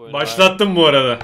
böyle. Başlattım bu arada.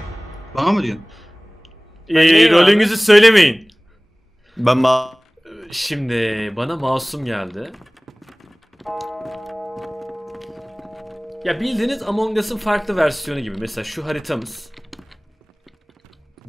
Bana mı diyorsun? Ee, rolünüzü söylemeyin. Ben ma Şimdi bana masum geldi. Ya bildiğiniz Among Us'ın farklı versiyonu gibi. Mesela şu haritamız.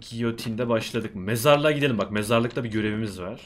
Giyotinde başladık. Mezarlığa gidelim bak. Mezarlıkta bir görevimiz var.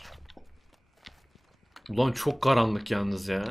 Ulan çok karanlık yalnız ya.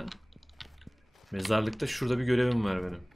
Mezarlıkta şurada bir görevim var benim.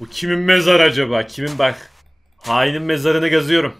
Bu kimin mezar acaba? Kimin bak. Hainin mezarını gazıyorum.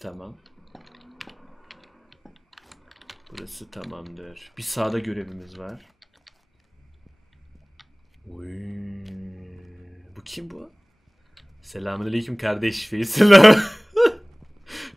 Tamam. Burası tamamdır. Bir sağda görevimiz var. Oy. Bu kim bu? Selamünaleyküm kardeş.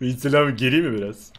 Veysel abi geri mi biraz?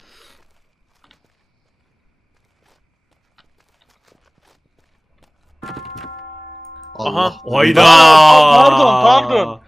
Allah. Hayda. Pardon, pardon.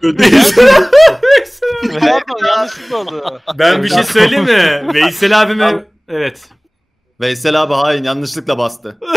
Pardon yanlışlıkla oldu. Ben bir şey söyleyeyim mi? Veysel abime evet. Veysel abi hain yanlışlıkla bastı.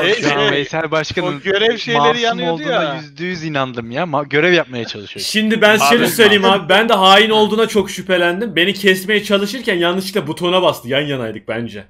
Şey, Şu an şey, Veysel Başkan'ın o görev şeyleri masum yanıyordu olduğuna ya. yüzde yüz inandım ya. Ma- görev yapmaya çalışıyor. Şimdi ben şöyle söyleyeyim abi. Ben de hain olduğuna çok şüphelendim. Beni kesmeye çalışırken yanlışlıkla butona bastı. Yan yanaydık bence.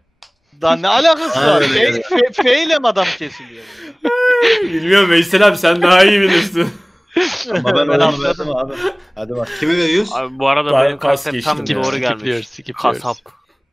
Daha ne alakası var? Aynen F, öyle. F, F ile mi adam kesiliyor? Bilmiyorum Veysel abi sen daha iyi bilirsin. Ama ben Ben verdim abi. Hadi bak. Kime veriyoruz? Abi bu arada Ben benim geçtim tam doğru gelmiş. Kasap.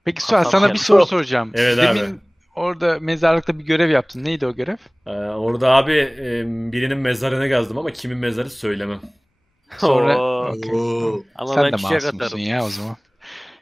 Peki Suat sana yani. bir soru soracağım. Evet abi. Demin orada mezarlıkta bir görev yaptın. Neydi o görev? Ee, orada abi e, birinin mezarını gazdım ama kimin mezarı söylemem. Sonra-. Oo. Ama Sen ben de masumsun atarım. ya o zaman.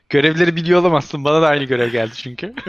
Görevleri biliyor olamazsın. Bana da aynı görev geldi çünkü.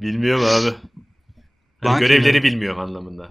Bilmiyorum abi. Hani Bak görevleri ya. bilmiyorum anlamında.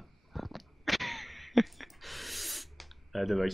Hadi bak.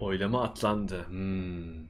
Oylama atlandı. Hmm.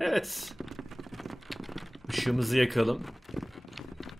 Evet. Işığımızı yakalım.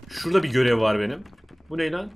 Şurada bir görev var benim. Bu ne lan?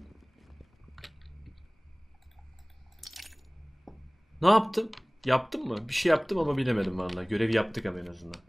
Ne yaptım? Yaptım mı? Bir şey yaptım ama bilemedim vallahi. Görevi yaptık ama en azından.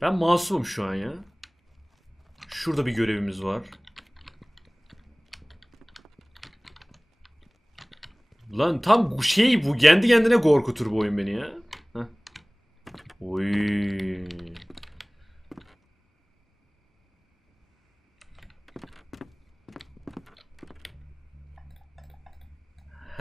Ben masumum şu an ya. Şurada bir görevimiz var. Lan tam bu şey bu kendi kendine korkutur bu oyun beni ya. Heh. Oy.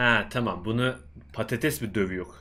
Ha tamam bunu patates mi dövüyor?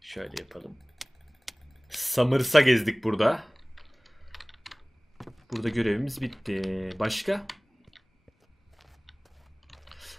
Şöyle yapalım. Samırsa gezdik burada. Burada görevimiz bitti. Başka?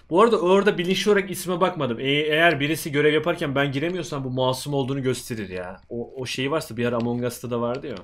Bu arada orada bilinçli olarak isme bakmadım. E- eğer birisi görev yaparken ben giremiyorsam bu masum olduğunu gösterir ya. O, o şey varsa bir ara Among Us'ta da vardı ya.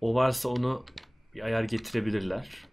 O varsa onu bir ayar getirebilirler.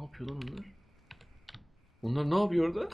Ne yapıyor lan onlar? Onlar ne yapıyor orada?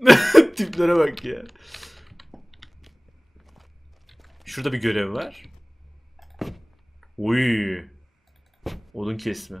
Tiplere bak ya. Şurada bir görev var. Uy. Odun kesme.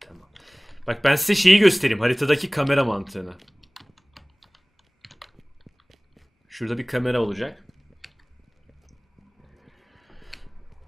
Tamam. Bak ben size şeyi göstereyim. Haritadaki kamera mantığını. Şurada bir kamera olacak. Hmm,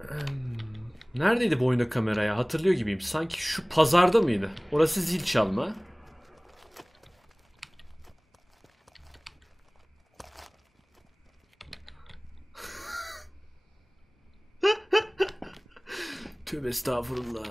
Neredeydi bu oyunda kamera ya? Hatırlıyor gibiyim. Sanki şu pazarda mıydı? Orası zil çalma. Tövbe estağfurullah.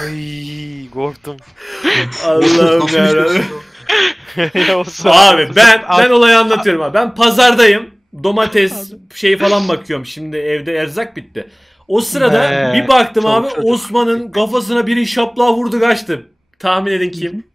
Ay korktum. Allah'ım yarabbim. Abi ben ben olayı anlatıyorum abi. Ben pazardayım. Domates şey falan bakıyorum. Şimdi evde erzak bitti. O sırada He, bir baktım abi çocuk. Osman'ın kafasına biri şaplığa vurdu kaçtı. Tahmin edin kim?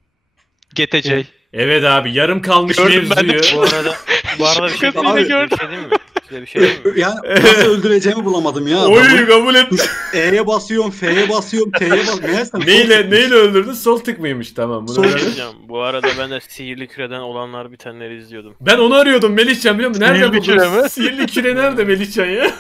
GTC. Evet abi yarım kalmış Gördüm ben de. mevzuyu. Bu arada bu arada bir şey, Kızını bir gördüm. şey diyeyim mi? Size bir şey? Yani nasıl öldüreceğimi bulamadım ya. Oy adamı. kabul et. E'ye basıyorum, F'ye basıyorum, T'ye basıyorum. Meğersem neyle neyle öldürdü? Sol tık mıymış tamam. Bunu Sol. Diyeceğim, Bu arada ben de sihirli küreden olanlar bitenleri izliyordum. Ben onu arıyordum Melihcan biliyor musun? Nerede Sihirli buldun? küre mi? Sihirli küre nerede Melihcan ya?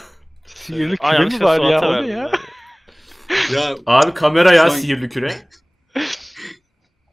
Sihirli Ay, küre mi yanlışlıkla var ya? Suat'a O ne verdim ya? ben. Ya Abi kamera ya sihirli küre.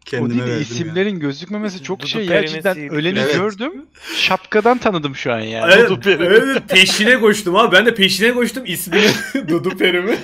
O kendime değil de verdim ya. isimlerin gözükmemesi çok Dudu şey ya. Peri'nin Cidden öleni Evet. gördüm. Şapkadan tanıdım şu an yani. Evet, Dudu Peri. evet, peşine koştum abi. Ben de peşine koştum ismini Dudu Peri'mi.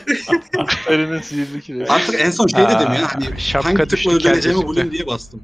Elinin sihirli küresi. Artık en son şey dedim ya hani Şapka hangi tıkla öldüreceğimi kendisi. bulayım diye bastım.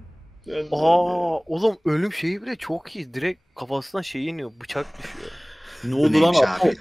Aa oğlum ölüm şeyi bile çok iyi. Direkt kafasına şey iniyor. Bıçak düşüyor. Ne oldu lan? abi?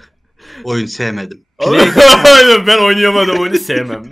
Oyun sevmedim. Aynen ben oynayamadım oyunu sevmem.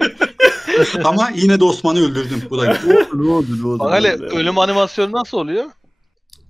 Ama yine de Osman'ı öldürdüm. Bu da Ne oldu ne oldu ne oldu? Bak hele ölüm animasyonu nasıl oluyor?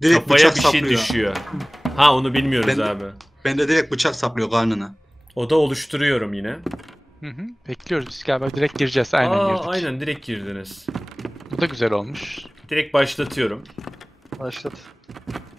direkt Kafaya bıçak bir şey saplıyor. düşüyor. Ha onu bilmiyoruz Ben- abi. Bende direkt bıçak saplıyor karnına. O da oluşturuyorum yine. Hı hı. Bekliyoruz biz galiba direkt gireceğiz. Aynen Aa, girdik. aynen direkt girdiniz. Bu da güzel olmuş. Direkt başlatıyorum. Başlat.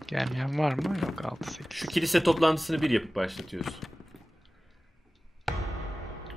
Gelmeyen var mı? Yok 6 8. Şu kilise toplantısını bir yapıp başlatıyoruz.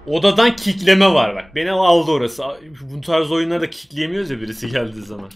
Odadan kikleme var bak. Beni aldı orası. Bu tarz oyunlarda kikleyemiyoruz ya birisi geldiği zaman.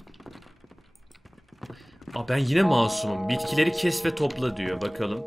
Aa ben yine masumum. Bitkileri kes ve topla diyor. Bakalım.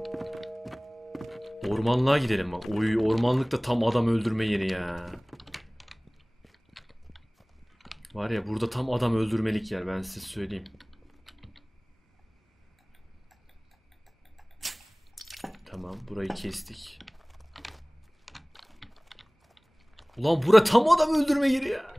Ormanlığa gidelim bak. Oy ormanlıkta tam adam öldürme yeri ya. Var ya burada tam adam öldürmelik yer ben size söyleyeyim. Tamam burayı kestik. Ulan bura tam adam öldürme yeri ya.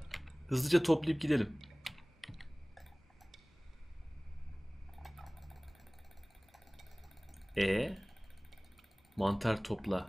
Hızlıca toplayıp gidelim. E mantar topla.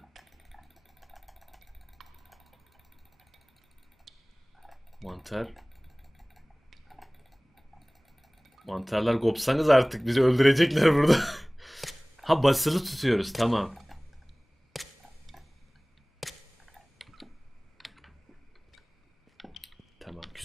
Mantar. Mantarlar kopsanız artık bizi öldürecekler burada. ha basılı tutuyoruz tamam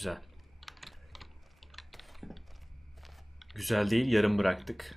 güzel. Güzel değil yarım bıraktık.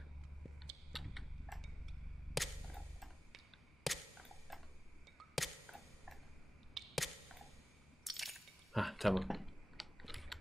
Hah tamam.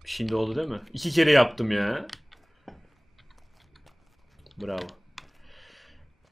Şimdi oldu değil mi? İki kere yaptım ya. Bravo.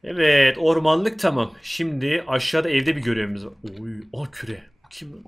Evet ormanlık tamam. Şimdi aşağıda evde bir görevimiz var. Oy, aa küre. Kim?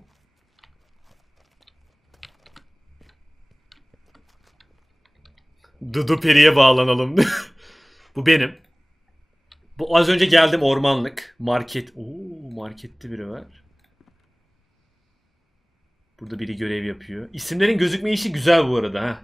Dudu Peri'ye bağlanalım. Bu benim. Bu az önce geldim ormanlık. Market. Oo, markette biri var. Burada biri görev yapıyor. İsimlerin gözükme işi güzel bu arada ha.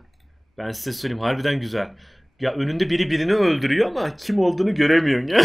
Ben size söyleyeyim harbiden güzel. Ya önünde biri birini öldürüyor ama kim olduğunu göremiyorsun ya.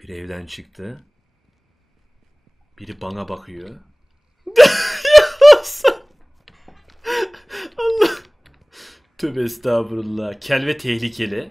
biri evden çıktı. Biri bana bakıyor. Allah. Tövbe estağfurullah. Kel tehlikeli.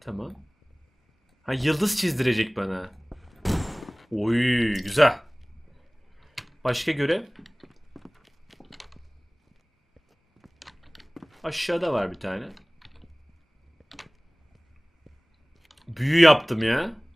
Tamam. Ha yıldız çizdirecek bana. Oy güzel. Başka görev? Aşağıda var bir tane. Büyü yaptım ya.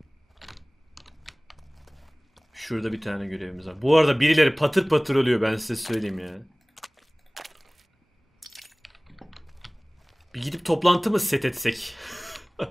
Şurada bir tane görevimiz var. Bu arada birileri patır patır ölüyor ben size söyleyeyim ya. Bir gidip toplantı mı set etsek?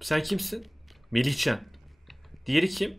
Sen kimsin? Melihcan. Diğeri kim?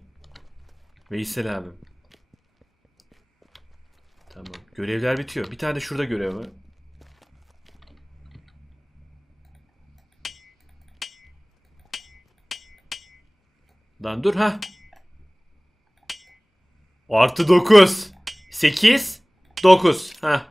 Veysel abim. Tamam. Görevler bitiyor. Bir tane de şurada görev var. Lan dur ha. Artı 9. 8. 9. Ha.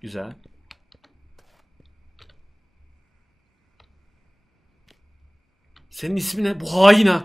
Güzel. Senin ismin ne? Bu hain ha.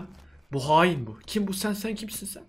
Bu hain bu. Kim bu sen? Sen kimsin sen?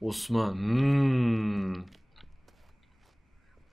Osman. Hmm.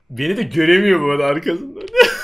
Beni de göremiyor bu arada arkasından.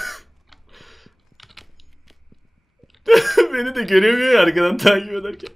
Beni de göremiyor ya arkadan takip ederken.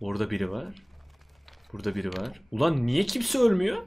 Orada biri var. Burada biri var. Ulan niye kimse ölmüyor?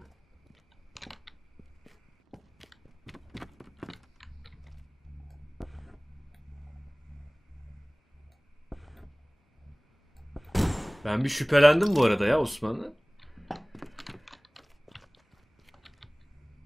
Ben bir şüphelendim bu arada ya Osman'la.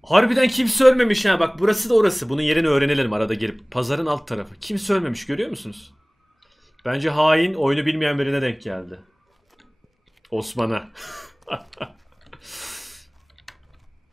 Harbiden kimse ölmemiş ha. Bak burası da orası. Bunun yerini öğrenelim arada gelip. Pazarın alt tarafı. Kimse ölmemiş görüyor musunuz? Bence hain oyunu bilmeyen birine denk geldi. Osman'a.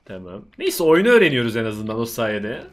tamam. Neyse oyunu öğreniyoruz en azından o sayede.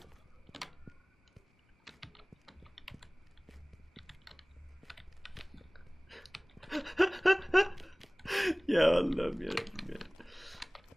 ya. Allah'ım yarabbim ya.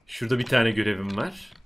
Şurada bir tane görevim var.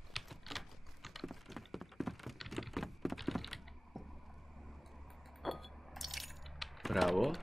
Bravo.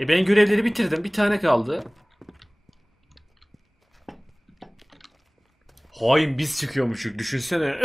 E ben görevleri bitirdim. Bir tane kaldı. Hain biz çıkıyormuşuk. Düşünsene.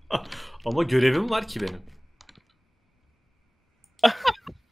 Ama görevim var ki benim.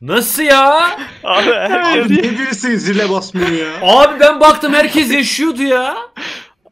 Nasıl ya? Abi Abi niye birisi zile basmıyor ya? Abi ben baktım herkes yaşıyordu ya.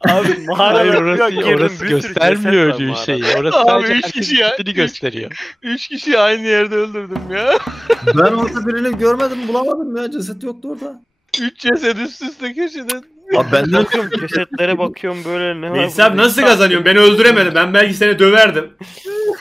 Abi mağara Hayır yapıyor, orası, orası göstermiyor öyle şeyi. Orası Abi sadece üç herkesin kişi ya. gittiğini gösteriyor. Üç kişiyi aynı yerde öldürdüm ya. Ben orada birini görmedim bulamadım ya ceset yoktu orada. Üç ceset üst üste köşede. Abi benden Bakıyorum cesetlere bakıyorum böyle ne var Neyse abi burada? nasıl kazanıyorsun? Beni öldüremedim. Ben belki seni döverdim.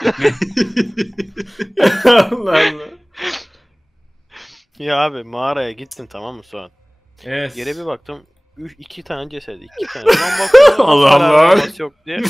Allah Allah. Ya abi mağaraya gittim tamam mı Suat? Evet. Yere bir baktım. Üç, iki tane ceset, iki tane. Lan. Allah Allah. arabası Yok diye.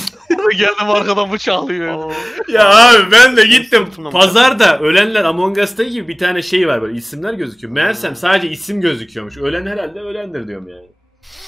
Geldim arkadan bıçaklıyor. Ya abi ben de gittim. Sırtımdan Pazarda ölenler Among Us'ta gibi bir tane şey var böyle isimler gözüküyor. Meğersem Hmm. sadece isim gözüküyormuş. Ölen herhalde ölendir diyorum yani.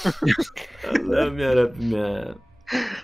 Allah'ım yarabbim ya.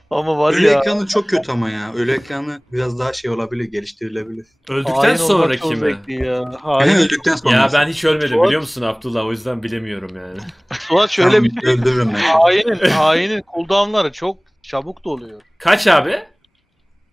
Ama var Ölü ya. ekranı çok kötü ama ya. Ölü ekranı biraz daha şey olabilir, geliştirilebilir. Öldükten olmak sonraki mi? Ya. Hain. öldükten sonra. Ya ben hiç ölmedim Suat- biliyor musun Abdullah o yüzden bilemiyorum yani. Suat şöyle bir şey. öldürürüm ben. Hainin, hainin cooldownları çok çabuk doluyor. Kaç abi?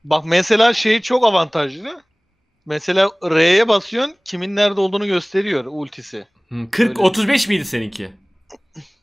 Bak mesela şey çok avantajlı. Mesela R'ye basıyorsun kimin nerede olduğunu gösteriyor ultisi. Hmm, 40 Öyle. 35 miydi seninki?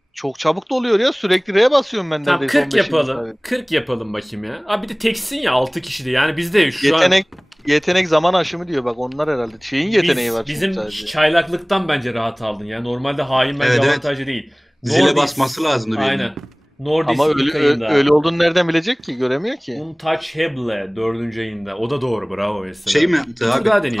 Çok çabuk doluyor ya sürekli R'ye basıyorum ben Tamam neredeyse 40 15-20 yapalım. saniye. 40 yapalım bakayım ya. Abi bir de teksin ya 6 kişiydi. Yani bizde şu Yetenek yetenek zaman aşımı diyor bak onlar herhalde. Şeyin an yeteneği biz- var bizim sadece. çaylaklıktan bence rahat aldın ya. Normalde hain bence Evet, evet. avantajı değil. Zile Nordis- basması lazımdı benim. Aynen. Nordis Ama ölü, ilk ö- ayında. ölü olduğunu nereden bilecek ki? Göremiyor ki. Untouchable 4. ayında. O da doğru bravo mesela. Şey mi yaptı abi?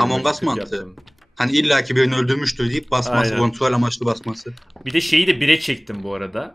Among Us yaptım. Hani illaki birini öldürmüştür deyip basması, Aynen. kontrol amaçlı basması. Bir de şeyi de 1'e çektim bu arada.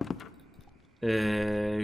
Ee,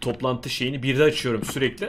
toplantı şeyini 1'de açıyorum sürekli.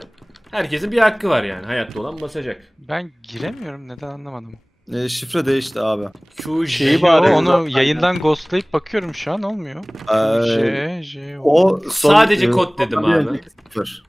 Herkesin bir hakkı var yani. Hayatta olan basacak. Ben giremiyorum neden anlamadım. e, şifre değişti abi. Q, Şeyi bari- Yo, Aynen. onu yayından ghostlayıp bakıyorum şu an olmuyor. Ee, J, J, O. o son, Sadece e, kod dedim sondan abi. sıfır.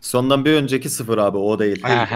Sondan bir önceki sıfır abi o değil. Hayır.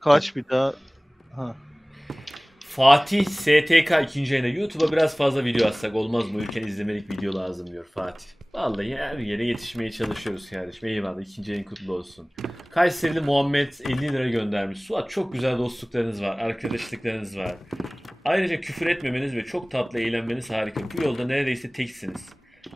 Kaç bir daha? Ha. Fatih STK ikinci ayında YouTube'a biraz fazla video atsak olmaz mı? Ülken izlemelik video lazım diyor Fatih. Vallahi her yere yetişmeye çalışıyoruz kardeşim. Eyvallah ikinci ayın kutlu olsun. Kayserili Muhammed 50 lira göndermiş. Suat çok güzel dostluklarınız var. Arkadaşlıklarınız var. Ayrıca küfür etmemeniz ve çok tatlı eğlenmeniz harika. Bu yolda neredeyse teksiniz.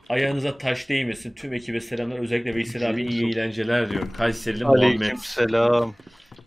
Ayağınıza taş değmesin. Tüm ekibe selamlar. Özellikle Veysel abi iyi eğlenceler diyor. Kayserili Muhammed. Aleykümselam.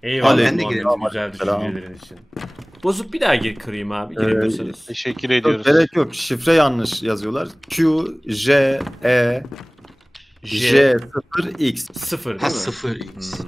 Eyvallah Aleyküm Muhammed selam. güzel düşüncelerin için. Bozup bir daha gir kırayım abi giremiyorsanız. Teşekkür Yok, ediyoruz. gerek yok. Şifre yanlış yazıyorlar. Q, J, E, J, J, 0, X. sıfır değil Ha mi? 0 x. Hmm.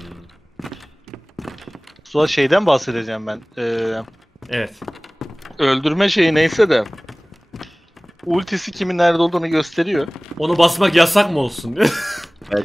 Sonra şeyden bahsedeceğim ben. Ee, Evet. öldürme şeyi neyse de ultisi kimin nerede olduğunu gösteriyor. Onu basmak yasak mı olsun?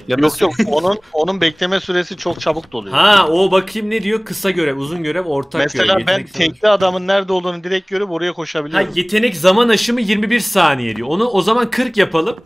Yok yok onun onun bekleme süresi çok çabuk doluyor. ha o bakayım ne diyor? Kısa görev, uzun görev, ortak Mesela görev. ben yetenek zaman- tekli adamın nerede olduğunu direkt görüp oraya Ha koşabiliyorum. yetenek zaman aşımı 21 saniye diyor. Onu o zaman 40 yapalım.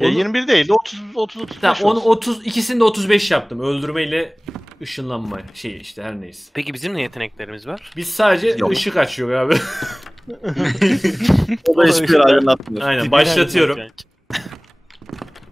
ya onu- 21 değil de 30 30 35 Tamam onu olsun. 30 ikisini de 35 yaptım. Öldürmeyle ışınlanma şey işte her neyse. Peki bizim ne yeteneklerimiz var? Biz sadece Yok. ışık açıyor abi. O da hiçbir yer aydınlatmıyor. Aynen başlatıyorum.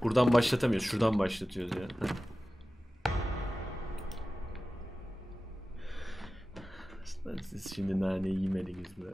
Buradan başlatamıyoruz. Şuradan başlatıyoruz ya. Siz şimdi naneyi yemediniz mi?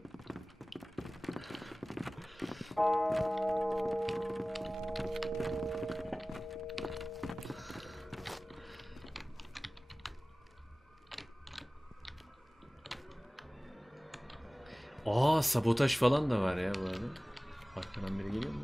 Aa sabotaj falan da var ya bu arada. Arkadan biri geliyor mu?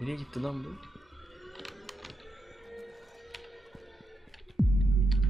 Nereye gitti lan bu?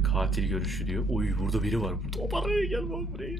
Katil görüşü diyor. Oy burada biri var. Burada paraya gel lan buraya.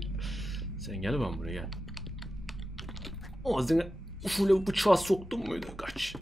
Sen gel ben buraya gel. Ağzına ufule bıçağı soktun muydu? Kaç.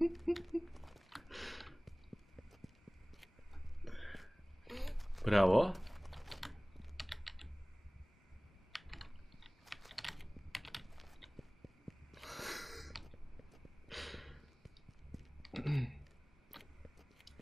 Bravo.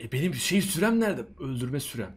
E benim şey sürem nerede? Öldürme sürem.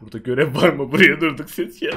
Burada görev var mı? Buraya durduk ses geldi.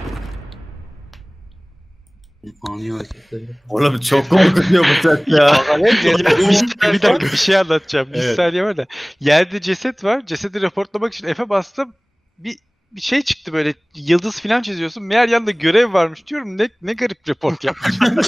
Ani hareketleri. Oğlum çok korkutuyor bu set ya. Ya, bir, bir dakika bir şey anlatacağım. Bir Evet. saniye var da. Yerde ceset var. Cesedi raportlamak için F'e bastım. Bir bir şey çıktı böyle yıldız falan çiziyorsun. Meğer yanında görev varmış diyorum. Ne ne garip report yapmış.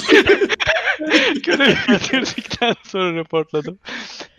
Görevi bitirdikten sonra raporladım.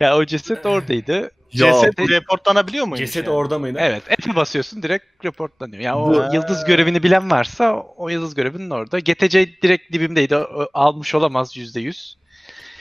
Ya o ceset oradaydı. Ya, Ceset bu- reportlanabiliyor muymuş? Ceset yani? orada mıydı? Evet, F'e basıyorsun direkt reportlanıyor. Ya o Bu- yıldız görevini bilen varsa o yıldız görevinin orada. GTC direkt dibimdeydi. O- o almış olamaz %100.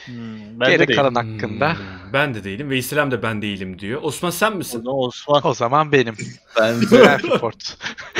Hmm, ben de Geri değilim. kalan hakkında. Hmm, ben de değilim. Veyselem de ben değilim diyor. Osman sen misin? O Osman. O zaman benim. Bence report.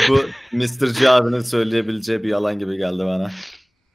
bu Mr. G abinin söyleyebileceği bir yalan gibi geldi bana.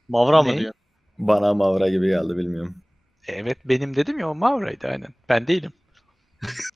Mavra mı Ne? diyor? Bana Mavra gibi geldi bilmiyorum. Evet benim dedim ya o Mavra'ydı aynen. Ben değilim.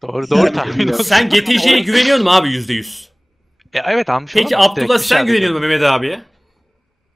doğru doğru tahmin sen GTC'ye güveniyor musun abi %100? E, evet almış Peki. Abdullah Direkt sen güveniyor musun. Mehmet abiye?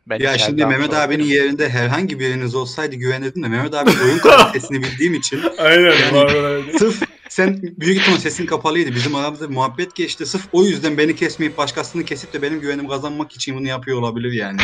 Ben Ya şimdi Mehmet olabilirim. abinin yerinde herhangi biriniz olsaydı güvenirdim de Mehmet abinin oyun kalitesini bildiğim için Aynen. Yani- sırf sen büyük ihtimal sesin kapalıydı. Bizim aramızda muhabbet geçti. Sırf o yüzden beni kesmeyip başkasını kesip de benim güvenimi kazanmak için bunu yapıyor olabilir yani.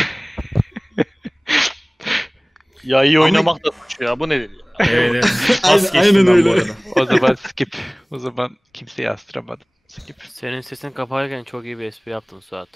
Ya iyi Ama- oynamak da suç ya. Bu nedir ya? evet, evet. Aynen- geçtim aynen ben öyle. arada. O zaman skip. O zaman kimseyi astıramadım. Skip. Senin sesin kapalıyken çok iyi bir espri yaptın Suat.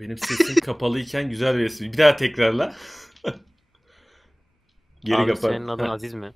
Benim sesim kapalıyken güzel bir resim. Bir daha tekrarla. Geri Abi kapat. senin adın Ha. Aziz mi?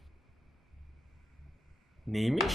Neymiş?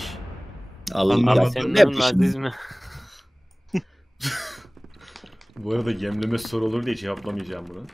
Allah'ım Abi ya. Senin Ne adın yapıyorsun? Aziz mi? Bu arada yemleme soru olur diye cevaplamayacağım bunu.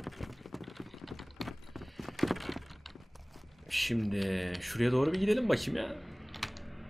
Şimdi şuraya doğru bir gidelim bakayım ya.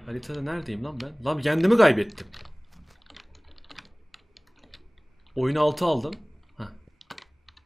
Haritada neredeyim lan ben? Lan kendimi kaybettim. Oyunu altı aldım. Heh.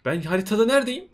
Ben haritada neredeyim?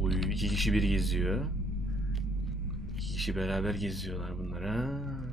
Oy iki kişi bir geziyor. İki kişi beraber geziyorlar bunlar ha.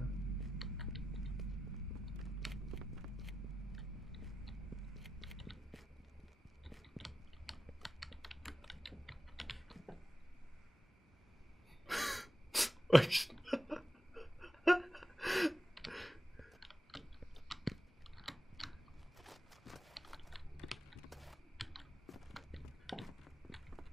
Bak.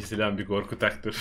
İzlenen bir korku taktır.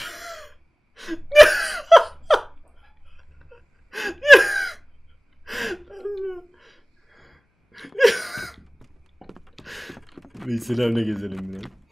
Veysel'le gezelim biraz.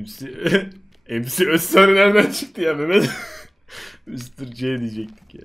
MC MC Özsoy nereden çıktı ya Mehmet? Mr. C diyecektik ya.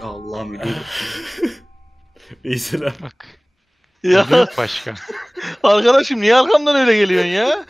Ya Allah'ım ya. Veysel abi. Bak. Ya Yok başka. arkadaşım niye arkamdan öyle geliyorsun ya?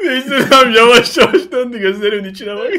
Veysel abi yavaş yavaş döndü gözlerimin içine bak.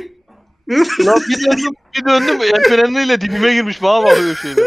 Lan bir döndüm, bir döndüm. El frenleriyle dibime girmiş. Bana bakıyor şöyle.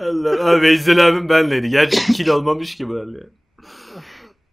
Allah abi Veysel abim benleydi. Gerçi kill olmamış ki böyle.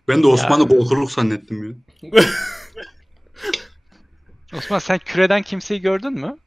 Ben de Osman'ı korkuluk zannettim ya. Osman sen küreden kimseyi gördün mü?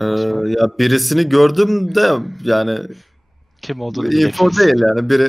Ee, ya birisini gördüm de yani Kim olduğunu info değil yani. Biri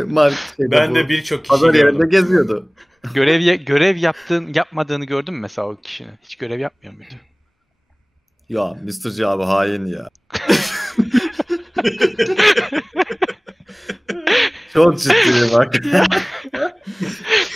şeyde Ben bu de birçok kişi pazar yerinde gördüm. geziyordu. Görev görev yaptığın yapmadığını gördün mü mesela o kişinin? Hiç görev yapmıyor muydu? Ya Mr. C abi hain ya. Çok ciddi bak.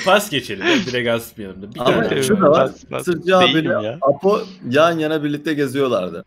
pas geçelim. ya, Direkt asmayalım da. Bir Ama tane. şu da var. Bas- Sırcı Değilim abiyle ya. Apo yan yana birlikte geziyorlardı.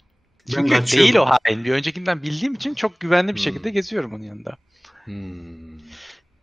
Ben Çünkü kaçıyorum. değil o hain. Bir öncekinden bildiğim için çok güvenli bir Hmm. şekilde geziyorum onun yanında. Hmm.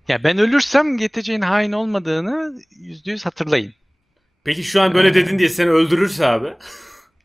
Ya ben ölürsem GTC'nin hain olmadığını yüzde yüz hatırlayın. Peki şu an böyle dedin diye seni öldürürse abi.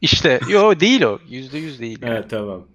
İşte yo değil o. Yüzde yüz değil. yani. Evet tamam.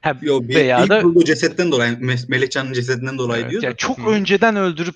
Ha, Yo, bir, veya ilk da bulduğu cesetten dolayı, Me- Melihcan'ın cesedinden dolayı evet, diyor yani da. çok Hı. önceden öldürüp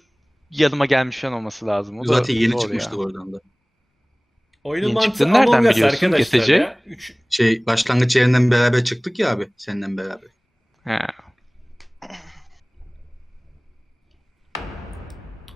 yanıma gelmiş falan olması lazım. O da Zaten yeni zor çıkmıştık ya. oradan da. Oyunun Yeni mantığı çıktığını nereden biliyorsun, arkadaşlar GTC? ya. Üç, Şey başlangıç yerinden beraber çıktık ya abi. Senden beraber. Ha.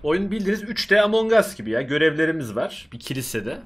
oyun bildiğiniz 3D Among Us gibi ya. Görevlerimiz var. Bir kilisede.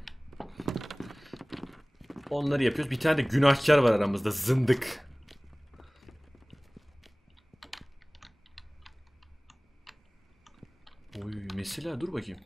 Onları yapıyoruz. Bir tane de günahkar var aramızda. Zındık. Oy mesela dur bakayım.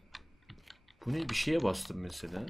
Bu ne? Bir şeye bastım mesela.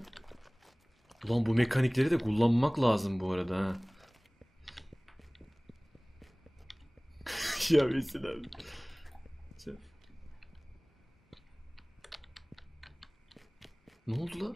Ulan bu mekanikleri de kullanmak lazım bu arada ha. ya mesela. Ne oldu lan?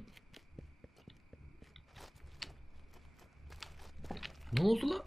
Ne oldu lan?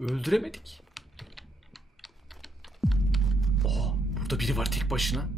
Öldüremedik. Aa, burada biri var tek başına.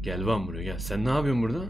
Gel lan buraya gel. Sen ne yapıyorsun burada?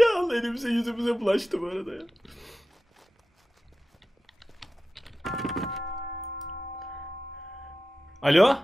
ya Allah elimize yüzümüze bulaştı bu arada ya. Alo?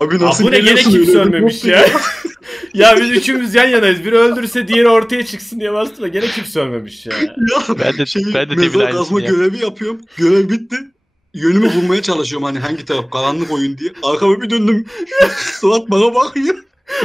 Abi Aa, bu ne gene kimse ölmemiş ya. ya biz üçümüz yan yanayız. Biri öldürse diğeri ortaya çıksın diye bastı da gene kimse ölmemiş ya. Ya Ben de, şey, ben de mezar kazma yaptım. görevi yapıyorum. Görev bitti. Yönümü bulmaya çalışıyorum hani hangi taraf karanlık oyun diye. Arkama bir döndüm. Suat bana bakıyor.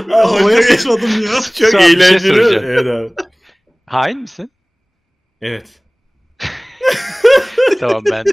Havaya sıçradım ya. Çok şey eğlenceli. soracağım. evet abi. Hain misin? Evet. tamam ben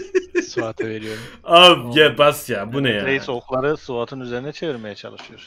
Suat'a veriyorum. Abi ya bas ya bu ne ya? Reis okları Suat'ın üzerine çevirmeye çalışıyor.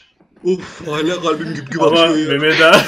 Uf hala kalbim güp güp Ama atıyor ya. Mehmet abi.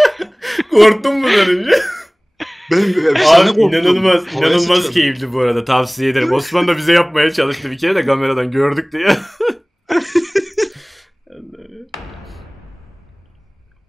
Korktun mu önce? Benim efsane Abi korktum. inanılmaz, Havaya inanılmaz sıçradım. keyifli bu arada. Tavsiye ederim. Osman da bize yapmaya çalıştı bir kere de kameradan gördük diye.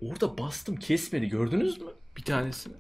Orada bastım kesmedi gördünüz mü? Bir tanesini.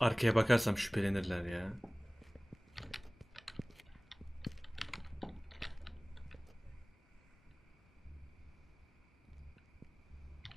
Arkaya bakarsam şüphelenirler ya.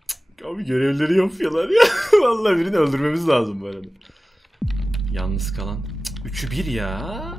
Cık, Abi görevleri yapıyorlar ya. Vallahi birini öldürmemiz lazım bu arada. Yalnız kalan. Üçü bir ya.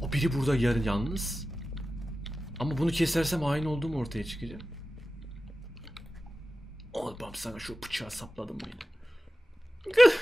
O biri burada yarın yalnız. Ama bunu kesersem hain olduğum ortaya çıkacak. Oğlum sana şu bıçağı sapladım mı yine?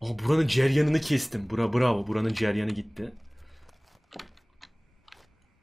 Aa buranın ceryanını kestim. Bura bravo. Buranın ceryanı gitti.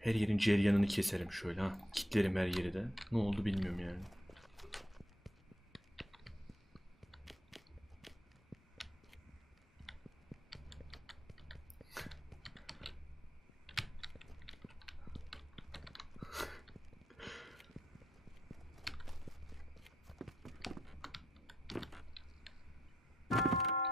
Her yerin ceryanını keserim şöyle ha. Kitlerim her yeri de. Ne oldu bilmiyorum yani.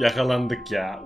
Yakalandık ya.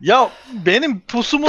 Ya benim pusumu...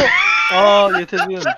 Aa yetebiliyorum.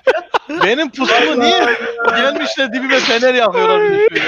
benim pusumu niye gelmişler dibime fener yakıyorlar bir de şöyle.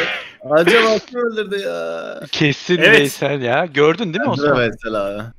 Acaba kim öldürdü ya? Kesin Evet. Veysel ya. Gördün değil mi Osman? mesela.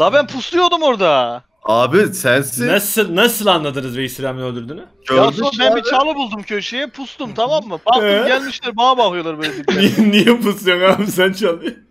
La ben pusluyordum orada. Abi sensin. Nasıl nasıl anladınız Veysel Hamdi öldürdüğünü? Ya sonra ben abi. bir çalı buldum köşeye pustum tamam mı? Baktım Ee? gelmişler bana bakıyorlar böyle dibime. niye, niye pusuyorsun abi sen çalıyorsun?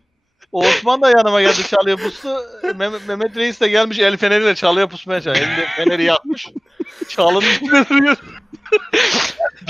Osman da yanıma geldi çalıya pustu. Mehmet, Mehmet Reis de gelmiş el feneriyle çalıya pusmaya çalışıyor. Elinde feneri yakmış. Çalının üstünde duruyor.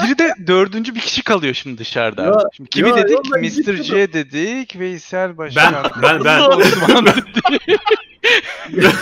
Biri de dördüncü bir kişi kalıyor şimdi dışarıda. Ya, şimdi kimi ya, dedik? ya, ben Mr. C dedik. Veysel Ben Başkan. ben ben Osman dedik.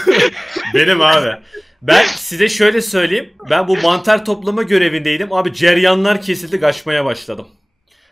benim abi. Ben size şöyle söyleyeyim. Ben bu mantar toplama görevindeydim. Abi ceryanlar kesildi kaçmaya başladım.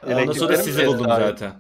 Ondan sonra sizi buldum zaten.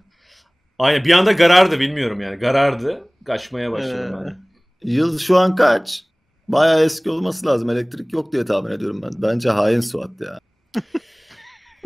Aynen bir anda karardı bilmiyorum yani. Karardı. Kaçmaya başladım Ee, ben. Yıl şu an kaç? Bayağı eski olması lazım. Elektrik yok diye tahmin ediyorum ben. Bence hain Suat ya.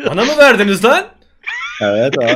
Bana mı verdiniz lan? Evet abi.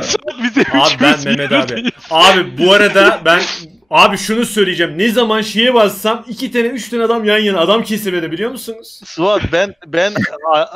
Abi ben Mehmet abi. Abi bu arada ben abi şunu söyleyeceğim. Ne zaman şeye bassam iki tane üç tane adam yan yana adam kesilmedi biliyor musunuz? Suat ben ben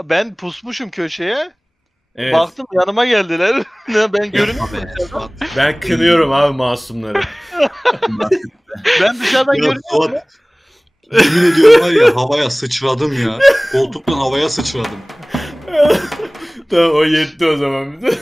ben pusmuşum köşeye. Evet. Baktım yanıma geldiler. Ben Suat. Ben kınıyorum abi masumları. Ben dışarıdan görünüyorum. Yemin ediyorum var ya havaya sıçradım ya. Koltuktan havaya sıçradım. tamam o yetti o zaman bize.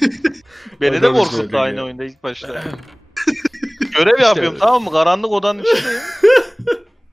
Beni de korkuttu aynı ya. oyunda ilk başta. Görev yapıyorum tamam mı? Karanlık odanın içindeyim.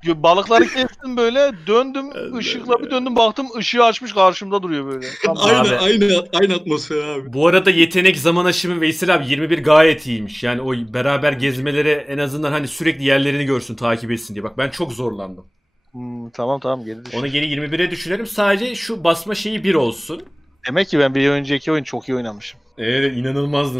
Balıkları kestim böyle döndüm ışıkla bir döndüm baktım ışığı açmış karşımda duruyor böyle. Tamam. Aynı Abi. aynı aynı atmosfer abi. Bu arada yetenek zaman aşımı Veysel abi 21 gayet iyiymiş. Yani o beraber gezmeleri en azından hani sürekli yerlerini görsün takip etsin diye. Bak ben çok zorlandım. Hmm, tamam tamam geri düş. Onu geri 21'e düşürelim. Sadece şu basma şeyi 1 olsun. Demek ki ben bir önceki oyun çok iyi oynamışım. Evet inanılmazdın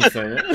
sen ya.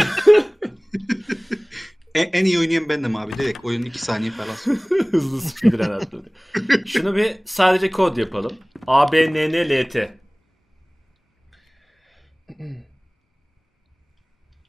En, en iyi oynayan bendim abi. Direkt oyun 2 saniye falan. Hızlı speedrun atladı. Şunu bir sadece kod yapalım. A, B, N, N, L, T.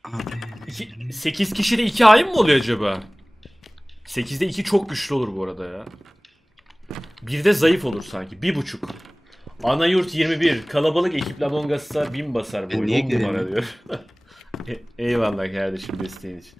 Abi. 8 kişide 2 hain mi oluyor acaba? 8'de 2 çok güçlü olur bu arada ya. Bir de zayıf olur sanki. 1.5. Ana yurt 21. Kalabalık ekiple Among Us'a 1000 basar bu oyun. niye 10 numara giremiyorum? diyor. E- Eyvallah kardeşim desteğin için.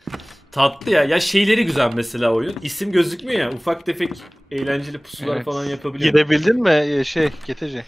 Tatlı ya. Ya şeyleri güzel mesela oyun. İsim gözükmüyor ya. Ufak tefek eğlenceli pusular Evet. falan yapabiliyor. Girebildin mi Ee, şey Geteci?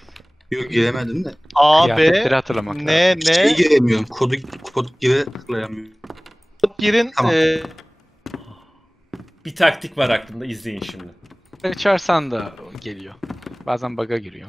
Yok giremedim de. A, Kıyafetleri B, hatırlamak lazım. N, Şey N, giremiyorum. Kodu kod gire tıklayamıyorum. girin. Tamam. e, Bir taktik var aklımda. izleyin şimdi. Açarsan da geliyor. Bazen bug'a giriyor.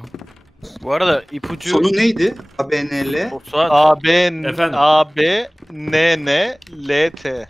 Bu arada ipucu Sonu neydi? ABNL A, B, N, Efendim? A, B, N, N, L, T.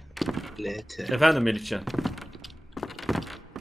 LT. Efendim Melihcan.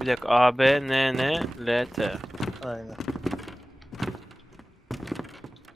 bir dakika A, B, N, N, L, T. Aynen. Yağmur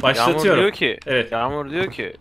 Başlatıyorum. diyor ki Evet. Yağmur diyor ki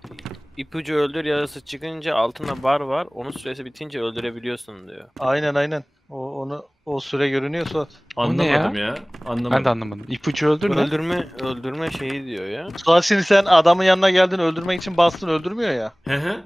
ipucu öldür yarısı çıkınca altında bar var. Onun süresi bitince öldürebiliyorsun diyor. Aynen aynen. O onu o süre görünüyor Suat. Anlamadım ne ya. Anlamadım. Ben de anlamadım. İpucu öldür ne? Öldürme öldürme şeyi diyor ya. Suat şimdi sen adamın yanına geldin öldürmek için bastın öldürmüyor ya. Hı hı.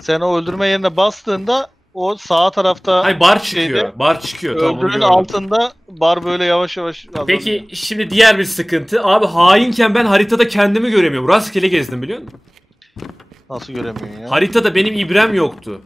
Sen o öldürme yerine bastığında o sağ tarafta Hayır bar çıkıyor. Şeyde, bar çıkıyor. Tamam, öldürün gördüm. altında bar böyle yavaş yavaş azalıyor. Peki şimdi diğer bir sıkıntı. Abi hainken ben haritada kendimi göremiyorum. Rastgele gezdim biliyor musun? Nasıl göremiyorsun ya? Haritada benim ibrem yoktu.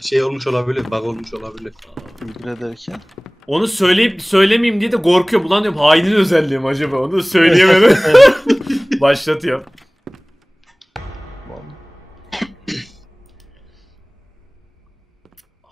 Şey olmuş olabilir. Bug olmuş olabilir. İbre derken. Onu söyleyip söylemeyeyim diye de korkuyorum. Ulan diyorum hainin özelliği mi acaba? Onu da söyleyemedim. Başlatıyorum.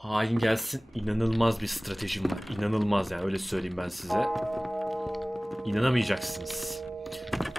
Hain gelsin. İnanılmaz bir stratejim var. İnanılmaz yani öyle söyleyeyim ben size. İnanamayacaksınız.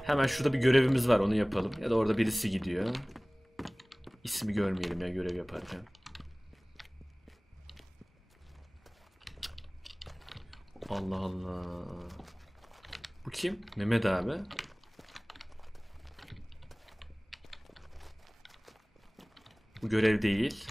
Hemen şurada bir görevimiz var onu yapalım. Ya da orada birisi gidiyor. İsmi görmeyelim ya görev yaparken. Allah Allah. Bu kim? Mehmet abi. Bu görev değil.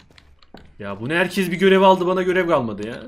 Ya bu ne herkes bir görev aldı bana görev kalmadı ya.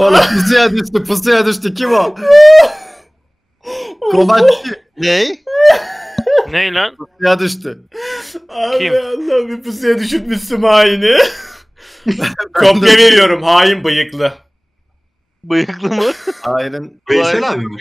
Oğlum pusuya düştü pusuya düştü. Kim o? Komançı Ney? Ney lan? pusuya düştü. Abi Kim? Allah bir pusuya düşürtmüşsün haini. Kopya veriyorum hain bıyıklı. Bıyıklı mı? Hainin, Veysel abi mi?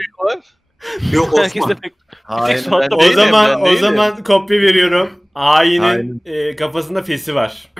Yok Osman. da O zaman o zaman kopya veriyorum. Hainin e, kafasında fesi var.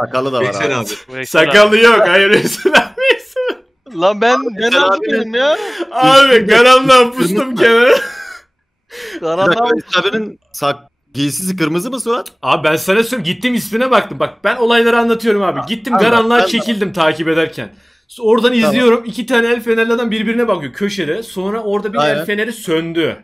sakalı da var Veysel abi. abi. Sakalı yok. Hayır Veysel abi. Lan ben ben benim ya? Abi karanlığa pustum kenara. Karanlığa abinin sak giysisi kırmızı mı Suat? Abi ben sana söyleyeyim gittim ismine baktım. Bak ben olayları anlatıyorum abi. Gittim Tamam, karanlığa tamam. çekildim takip ederken. Oradan izliyorum. iki tane el fenerli adam birbirine bakıyor köşede. Sonra orada bir el Aynen. feneri söndü.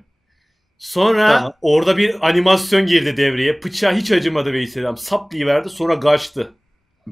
Sonra Tamam. orada bir animasyon girdi devreye. Bıçağı hiç acımadı Veysel abi. Sapliyiverdi sonra kaçtı.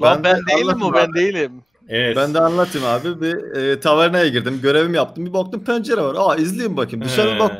Lan ben de değilim o ben değilim. Evet. Ben de anlatayım abi. Bir e, tavernaya girdim. Görevimi yaptım. Bir baktım pencere var. Aa izleyeyim bakayım. Dışarı He. bak.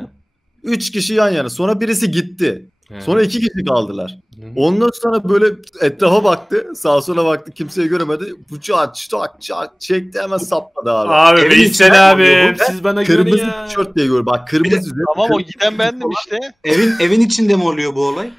Üç kişi yan yana. Sonra birisi gitti. He. Sonra iki kişi kaldılar. Hı. Ondan sonra böyle etrafa baktı. Sağa sola baktı. Kimseyi göremedi. Bıçağı çak çak çekti hemen sapladı abi. Abi Veysel abi bu. siz bana Kırmızı ya. tişört diye gör. Bak kırmızı. üzeri- Tamam o kırmızı- giden bendim işte. Evin evin içinde mi oluyor bu olay?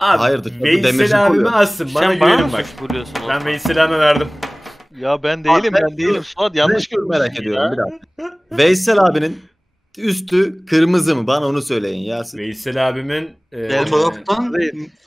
Abi Hayır, dışarıda Veysel abime assın bana Sen bana mı bak. Ben? Veysel abime verdim. Ya ben değilim ben- ben değilim. Suat yanlış görmüşsün merak ediyorum bir dakika. Veysel abinin üstü kırmızı mı? Bana onu söyleyin ya. siz. Veysel abimin e, Fotoğraftan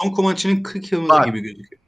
son Comanche'nin kırmızı Bak. gibi gözüküyor.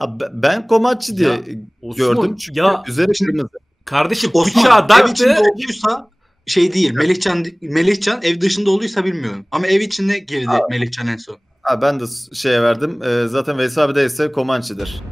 Ya be- ben komatçı diye Ya, Osman, gördüm. Çünkü ya üzeri kırmızı. kardeşim Osman bıçağı ev daktı. içinde olduysa şey değil. Melihcan Melihcan ev dışında olduysa bilmiyorum. Ama ev içinde girdi Melihcan en son. Ha, ben de şeye verdim. Ee, zaten Veysel abi de ise Komançı'dır.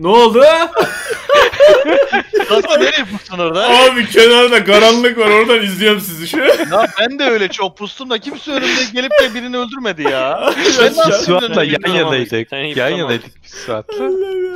Ne oldu? Nasıl nereye pustun orada? Abi kenarda karanlık var oradan izliyorum sizi şu. ya ben de öyle çok pustum da kimse önümde gelip de birini öldürmedi ya. Ben nasıl Suat'la yan yanaydık. Sen hiç Yan tutamazsın. yanaydık biz Suat'la.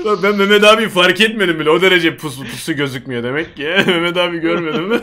Bak ben Mehmet abi fark etmedim bile. O derece pusu pusu gözükmüyor demek ki. Mehmet abi görmedim mi?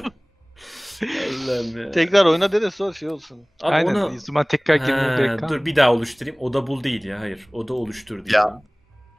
Allah'ım ya. Tekrar oyna dede sonra şey olsun. Abi Aynen. onu... Zaman tekrar girmeye Ha, gerek kalmadı. dur bir daha oluşturayım. O da bul değil ya. Hayır. O da oluştur diye. Ya.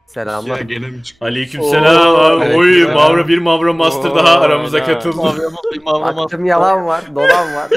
Selamlar. gene mi çıktı? Aleykümselam abi. Oy. Mavra bir Mavra Master Oo, daha aramıza helal. katıldı. Mavramas, mavramas. Baktım yalan var, dolan var.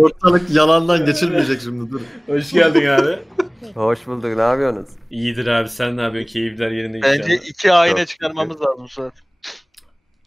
Ortalık yalandan geçilmeyecek şimdi dur. Hoş geldin abi. Hoş bulduk, ne yapıyorsunuz? İyidir abi sen ne yapıyorsun? Keyifler yerinde Bence iki ayine çıkarmamız lazım Suat.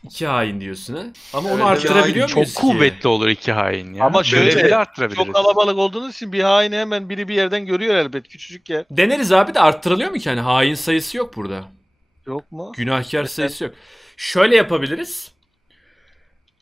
İki hain diyorsun ha? Ama onu Evet, arttırabiliyor muyuz Çok ki? kuvvetli olur iki hain ya. Ama şöyle, Görevleri arttırabiliriz. Çok kalabalık olduğunuz için bir haini hemen biri bir yerden görüyor elbet. Küçücük yer. Deneriz abi de arttırılıyor mu ki? Yani hain sayısı yok burada. Yok mu? Günahkar sayısı yok. Şöyle yapabiliriz.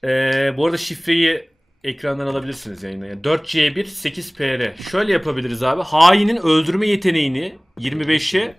Ee, bu arada şifreyi ekrandan alabilirsiniz yayına. Yani 4C1 8PR. Şöyle yapabiliriz abi. Hainin öldürme yeteneğini 25'e,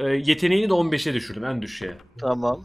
e, yeteneğini de 15'e düşürdüm en düşüğe. Tamam.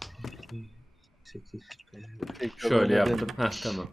Tekrar Şöyle oyna yaptım. Heh tamam.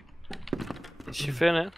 Şifre ne?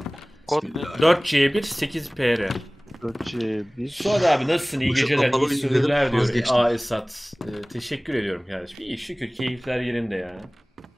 Kod ne? 4C1 8PR. dedim. 4C1. Suat abi nasılsın? İyi geceler, kapalı iyi izledim, sürürler diyor. vazgeçtim. Aa Esat. Ee, teşekkür ediyorum kardeşim. İyi şükür keyifler yerinde ya.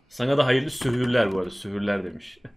Sana da hayırlı sühürler bu arada. Sühürler demiş.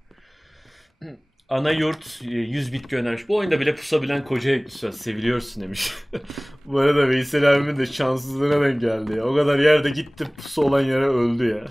Ana yurt e, 100 bit göndermiş. Bu oyunda bile pusabilen koca ekli seviliyorsun demiş. bu arada Veysel abimin de şanssızlığına denk geldi ya. O kadar yerde gitti pusu olan yere öldü ya.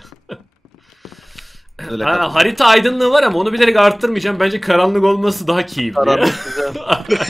Öyle Ha, kaldı. harita aydınlığı var ama onu bilerek arttırmayacağım. Bence karanlık olması daha keyifli. Karanlık güzel.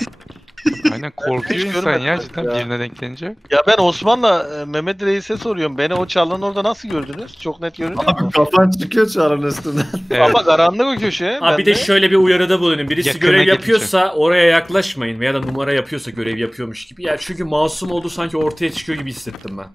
Aynen korkuyor hiç insan görmedim ya cidden ya. birine denk gelince. Ya ben Osman'la e, Mehmet Reis'e soruyorum. Beni o çalının orada nasıl gördünüz? Çok net görünüyor mu? Abi kafan çıkıyor çağrının üstünden. Evet. Ama karanlık o köşe. Ha bir de şöyle bir uyarıda bulunayım. Birisi Yakına görev gelince. yapıyorsa oraya yaklaşmayın veya da numara yapıyorsa görev yapıyormuş gibi. Ya çünkü masum olduğu sanki ortaya çıkıyor gibi hissettim ben.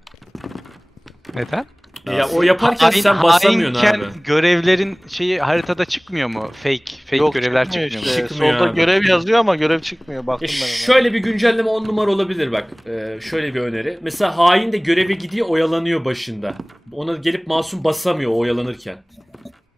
Neden? Ya o yaparken Hain- sen basamıyorsun abi. görevlerin şeyi haritada çıkmıyor mu? Fake. Fake Yok, görevler çıkmıyor çıkmıyor mu? işte. Çıkmıyor Solda abi. görev yazıyor ama görev çıkmıyor. Baktım ben ona. şöyle bir güncelleme 10 numara olabilir bak. Ee, şöyle bir öneri. Mesela hain de göreve gidiyor oyalanıyor başında. Ona gelip masum basamıyor oyalanırken.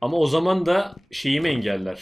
Ama o zaman da şeyimi engeller.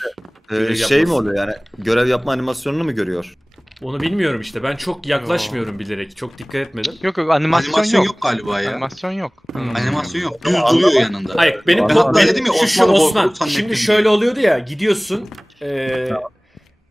Ee, şey mi oluyor yani? Görev yapma animasyonunu mu görüyor? Onu bilmiyorum işte. Ben çok yaklaşmıyorum bilerek. Çok dikkat etmedim. Yok yok animasyon, Animasyon yok. yok galiba ya. Animasyon yok. Hmm. Animasyon yok. Düz duruyor yanında. Hayır benim Ben hatta dedim ya, şu, Osman. Şimdi nektim şöyle diye. oluyordu ya gidiyorsun e,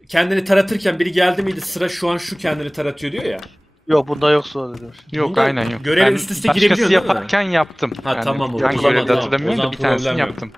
kendini taratırken biri geldi miydi sıra şu an şu kendini taratıyor diyor ya. Yok bunda yok dedim. Yok Bunda aynen yok. göreve Ben üst üste başkası girebiliyorsun değil mi? yaparken yaptım. Ha, tamam, o hangi zaman görevde tamam. hatırlamıyorum O da zaman bir tanesini problem yok. yaptım.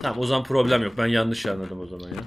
Tamam o zaman problem yok. Ben yanlış anladım o zaman ya.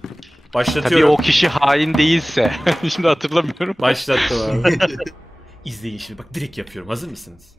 Başlatıyorum. Tabii o kişi hain değilse. şimdi hatırlamıyorum. Başlattım abi. İzleyin şimdi. Bak direkt yapıyorum. Hazır mısınız?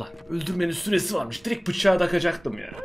Lan öldürmenin süresi varmış. Direkt bıçağa takacaktım ya.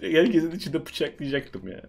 Direkt herkesin içinde bıçaklayacaktım ya.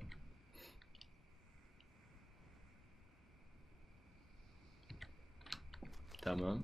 Tamam.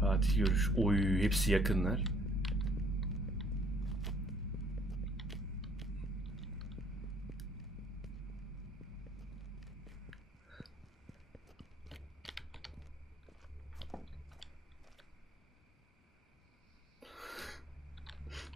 Katil görüş. Oy hepsi yakınlar.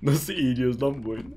Nasıl eğiliyoruz lan bu oyunu?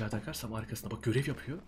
Bıçağı takarsam arkasına bak görev yapıyor.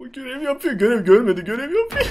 O görev yapıyor. Görev görmedi. Görev yapıyor.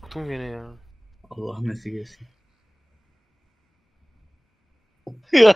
Korktum gene ya. Allah nasip etsin.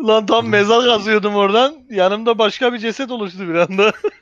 Lan tam mezar kazıyordum oradan. Yanımda başka bir ceset oluştu bir anda.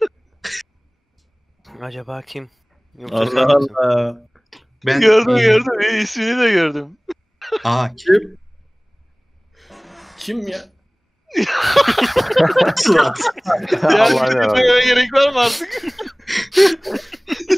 Acaba kim? Yoksa sen Allah misin? Allah. Ben gördüm gördüm. E, ismini de gördüm. Aa kim? Kim ya? Suat. Ya Allah şimdi ya. demeye gerek var mı artık?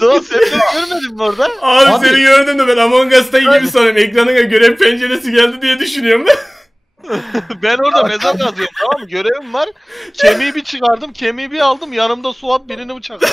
Sonra sen de görmedin mi orada? Abi, Abi- seni gördüm de ben Among Us'taki gibi sanıyorum. Ekranına görev penceresi geldi diye düşünüyorum ben. Ben orada mezar kazıyorum tamam mı? Görevim var. Kemiği bir çıkardım. Kemiği bir aldım. Yanımda Suat birini bıçakladı.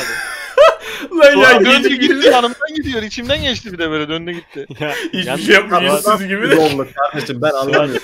Lan ya döndü gitti yanımdan gidiyor. İçimden geçti bir de böyle döndü gitti. hiçbir Yalnız- şey yapmıyor siz gibi de. Yollu kardeşim ben anlamıyorum.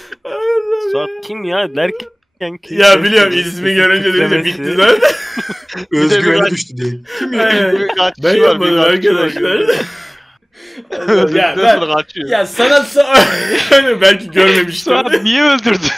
Suat kim ya derken kim? Ya biliyorum ismi görünce de bitti zaten. Özgüveni düştü diye. Aynen. Kaç Ben yapmadım arkadaşlar. Ya ben, kaçıyor. ya sanatsal belki görmemiştim. Niye öldürdün?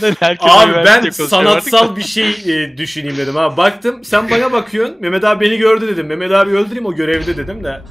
Abi ben sanatsal bir şey e, düşüneyim dedim ha. Baktım sen bana bakıyorsun. Mehmet abi beni gördü dedim. Mehmet abi öldüreyim o görevde dedim de.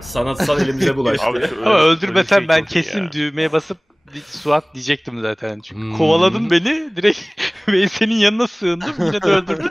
Sanatsal elimize bulaştı. Ama öldürmesen ben kesin düğmeye basıp Suat diyecektim zaten. Çünkü Hmm. kovaladın beni direkt ben senin yanına sığındım yine de öldürdün.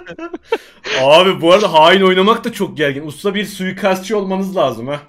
Abi bu arada hain oynamak da çok gergin. Usta bir suikastçı olmanız lazım ha.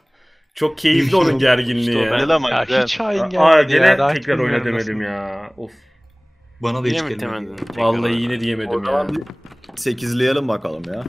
Çok keyifli onun gerginliği İşte ya. ama ya güzel. hiç hain gelmedi Aa ya. gene daha tekrar oyna demedim ya. Of. Bana da hiç gelmedi. Vallahi yine diyemedim O ya. bir sekizleyelim bakalım ya.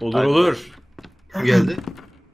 Olur olur. Kim geldi?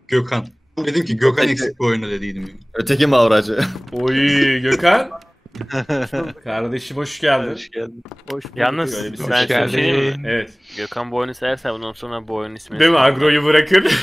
Gökhan. Dedim ki Gökhan eksik bu oyunda dediydim. Öteki mavracı. Oy Gökhan. Kardeşim hoş geldin. Hoş geldin. Hoş bulduk. Yalnız Öyle bir ben size geldin. söyleyeyim mi? Evet. Gökhan bu oyunu severse bundan sonra bu oyunun ismini... Değil mi? Agro'yu bırakır.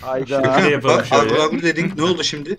Hayda. Ne yapalım Bak şöyle? agro agro dedik ne oldu şimdi?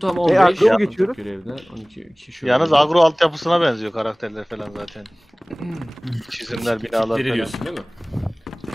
Tamam E, 15. Agro yaptık geçiyoruz. Görevler 12 2 şöyle. Yalnız agro altyapısına benziyor karakterler falan zaten. Çizimler, binalar Tipleri falan. diyorsun değil mi?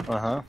Aha.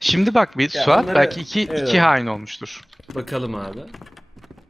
Şimdi bak bir Ya Suat bunları- belki iki, Evet. iki hain olmuştur. Bakalım abi.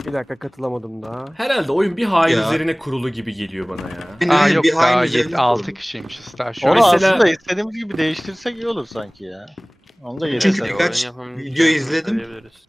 Bir dakika katılamadım daha. Herhalde oyun bir hain Ya. üzerine kurulu gibi geliyor bana ya. Aynen, Aa aynen, yok bir hain daha üzerine 6 kurulu. kişiymişiz daha şu Onu an. Mesela- aslında istediğimiz gibi değiştirsek iyi olur sanki ya. Onu da Çünkü yedirsen. birkaç video izledim.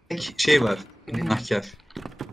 Tek şey var. Nahkar.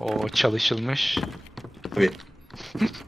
O çalışılmış.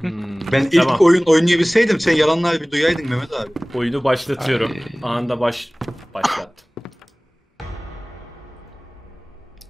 Hmm, Ben ilk tamam. oyun oynayabilseydim sen yalanlar bir duyaydın Mehmet abi. Oyunu başlatıyorum. Ay. Anında baş başlattım.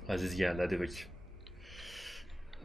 Aziz geldi hadi bakayım.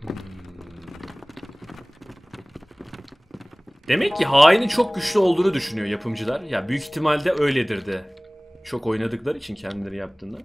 Hmm. Demek ki hainin çok güçlü olduğunu düşünüyor yapımcılar. Ya büyük ihtimalle öyledir de. Çok oynadıkları için kendileri yaptığından.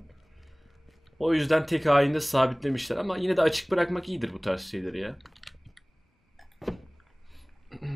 O yüzden tek hainde sabitlemişler ama yine de açık bırakmak iyidir bu tarz şeyleri ya.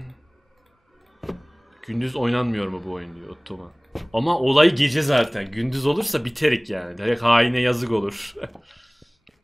Gündüz oynanmıyor mu bu oyun diyor Ottoma. Ama olay gece zaten. Gündüz olursa biterik yani. Direkt haine yazık olur.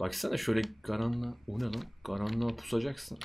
Baksana şöyle karanlığa... O ne lan? Karanlığa pusacaksın.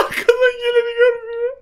Arkadan geleni görmüyor.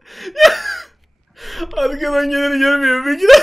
Arkadan geleni görmüyor peki de.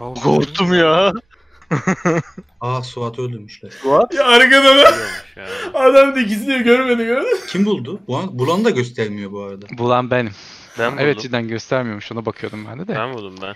Ya, Korktum ya. Aa Suat'ı öldürmüşler. Suat. Ya arkada da Biliyormuş ya. adam da ikisini görmedi gördün. Kim buldu? Bu bulan da göstermiyor bu arada. Bulan benim. Ben buldum. Evet cidden göstermiyormuş ona bakıyordum ben de de. Ben buldum ben.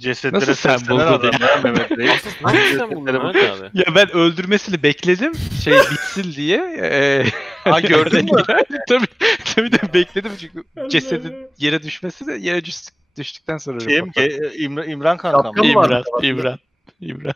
Cesetlere Nasıl sen buldun adam ya Mehmet Bey. Nasıl sen buldun Mehmet abi? Ya ben öldürmesini bekledim şey bitsin diye. Eee Ha gördün mü? tabii, tabii de bekledim çünkü cesedin yere düşmesi de yere düş, düştükten sonra. Kim? İmran, İmran kankam. İmran, İmran, İmran.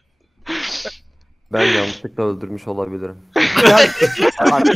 Ben yanlışlıkla öldürmüş olabilirim.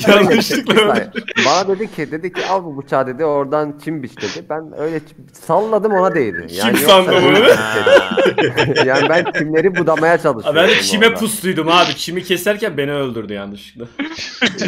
Yanlışlıkla. Bana dedi ki dedi ki al bu bıçağı dedi oradan çim biç dedi. Ben öyle salladım ona değdi. Kim yoksa sandı bunu? öyle dedi. yani ben çimleri budamaya çalışıyorum. ben de çime orada. pusluydum abi. Çimi keserken beni öldürdü yanlışlıkla.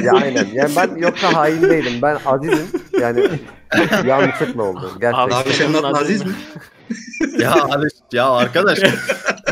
Ya aynen. Yani ben yoksa hain değilim. Ben azizim. Yani yanlışlıkla oldu. Gerçekten. Abi senin adın Aziz mi? ya abi ya arkadaş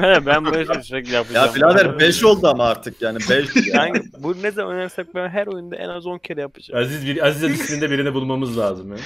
ben böyle şey sürekli yapacağım. ya birader 5 oldu ama artık yani 5 ya. Yani bu ne zaman oynarsak ben her oyunda en az 10 kere yapacağım. Aziz bir Aziz isminde birini bulmamız lazım ya.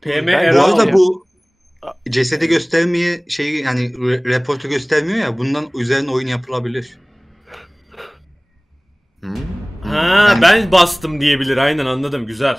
PM Ben- Bu arada bu cesedi göstermeye şeyi yani re- reportu göstermiyor ya bundan üzerine oyun yapılabilir. Ha ben bastım diyebilir aynen anladım güzel.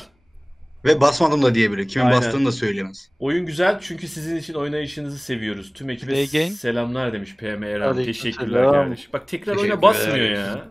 Ve basmadım da diyebilir. Kimin Aynen. bastığını da söyleyemez. Oyun güzel çünkü sizin için oynayışınızı seviyoruz. Tüm ekibe Again. selamlar demiş PM. Aleyküm Teşekkürler selam. kardeşim. Bak tekrar oyuna Teşekkürler. basmıyor ya.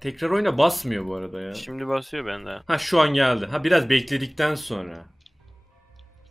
Tekrar oyuna basmıyor bu arada ya. Şimdi basıyor bende. Ha şu an geldi. Ha biraz bekledikten sonra.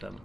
tamam.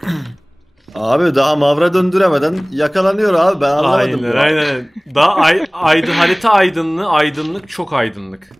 Abi daha mavra döndüremeden yakalanıyor abi ben anlamadım. Aynen bu. aynen. Daha ay, aydın, harita aydınlığı aydınlık çok aydınlık.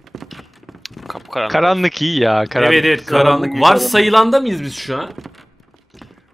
Kapkaranlık. Karanlık iyi ya. Karanlık. Evet evet Karanlık, karanlık. karanlık. Var sayılanda mıyız biz şu an?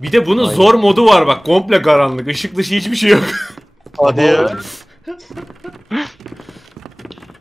Bir de bunun zor modu var bak komple karanlık. Işık dışı hiçbir şey yok. Hadi ya.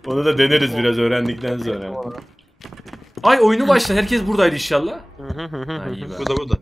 Onu da deneriz biraz öğrendikten sonra. Ay oyunu başla. Herkes buradaydı inşallah. Hı hı hı hı. Ha, iyi. Burada burada.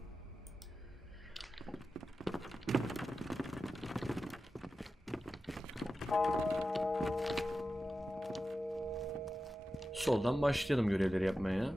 Soldan başlayalım görevleri yapmaya.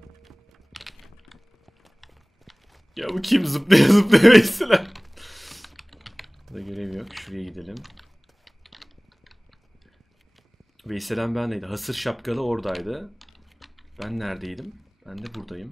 Ya bu kim zıplaya zıplaya mesela. Burada görev yok. Şuraya gidelim. Veysel'en bendeydi. Hasır şapkalı oradaydı. Ben neredeydim? Ben de buradayım.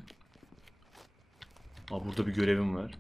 Aa burada bir görevim var.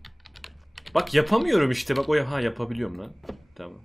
Bak yapamıyorum işte. Bak o ya ha yapabiliyorum lan. Tamam.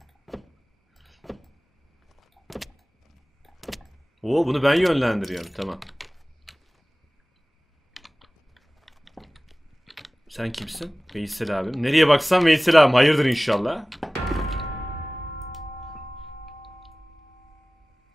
Oo bunu ben yönlendiriyorum. Tamam. Sen kimsin? Veysel abim. Nereye baksan Veysel abim. Hayırdır inşallah.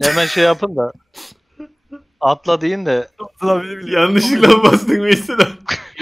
Hemen şey yapın da. Atla deyin de. Yanlışlıkla bastın Veysel abi.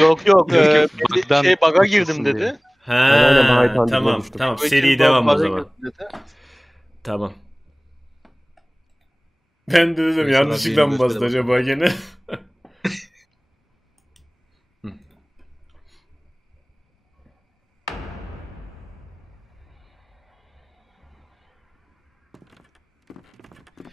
Yok yok. Yok, e, yok, bug'dan şey baga girdim dedi. diye. He, tamam tamam seri devam o zaman. girdim dedi. Tamam. Ben de dedim yanlışlıkla mı bastı acaba gene?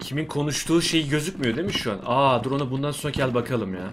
Kimin konuştuğu şey gözükmüyor değil mi şu an? Aa dur ona bundan sonraki al bakalım ya.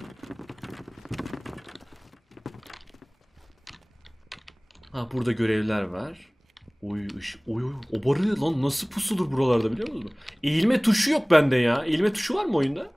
Ha burada görevler var. Oy oy o barı lan nasıl pusulur buralarda biliyor musun? Eğilme tuşu yok bende ya. Eğilme tuşu var mı oyunda?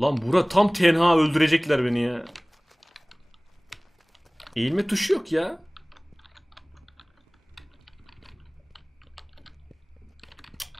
Lan bura tam tenha öldürecekler beni ya. Eğilme tuşu yok ya.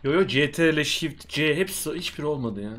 Yo yo CTRL Shift C hepsi hiçbiri olmadı ya.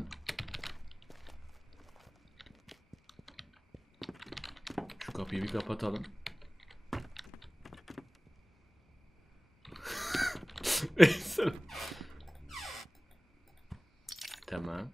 Şu kapıyı bir kapatalım. Tamam.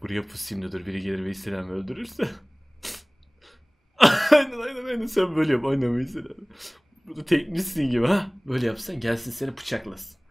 Buraya pusayım biri gelir ve istirham öldürürse. aynen aynen aynen sen böyle yap aynen mesela. Burada teknissin gibi ha. Böyle yapsan gelsin seni bıçaklasın.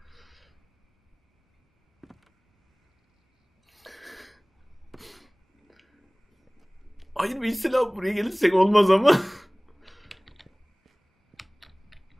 Hayır mesela buraya gelirsek olmaz ama.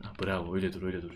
Ah, bravo öyle dur öyle dur.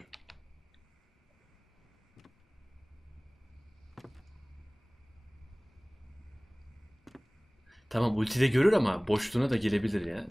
Tamam ultide görür ama boşluğuna da gelebilir ya.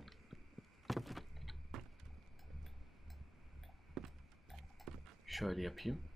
Şöyle yapayım.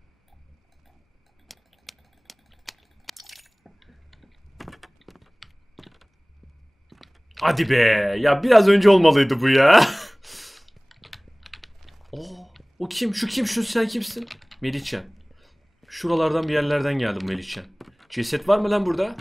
Hadi be. Ya biraz önce olmalıydı bu ya. Oo, o kim? Şu kim? Şu sen kimsin? Melihcan. Şuralardan bir yerlerden geldim Melihcan. Ceset var mı lan burada?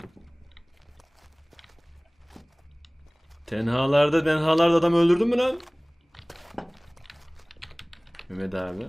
Tenhalarda denhalarda adam öldürdün mü lan? Mehmet abi.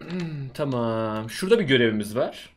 Tamam. Şurada bir görevimiz var.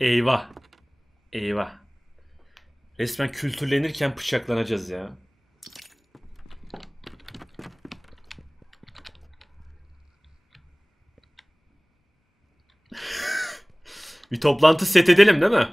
Eyvah. Eyvah. Resmen kültürlenirken bıçaklanacağız ya. bir toplantı set edelim değil mi?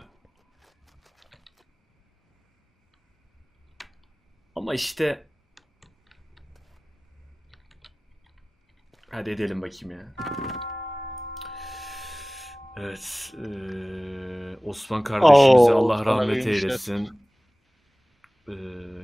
Ama işte Hadi edelim bakayım ya. Evet. eee, Osman kardeşimize Oo, Allah rahmet eylesin. Eee,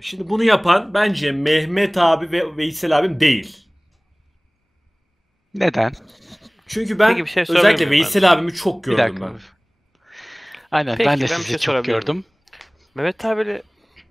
şimdi bunu yapan bence Mehmet abi ve Veysel abim değil. Neden? Çünkü ben Peki bir şey sorabilir özellikle miyim Veysel abimi çok Bir gördüm dakika. ben. Aynen Peki, ben de ben bir sizi şey çok sorabilir miyim? gördüm. Mehmet abiyle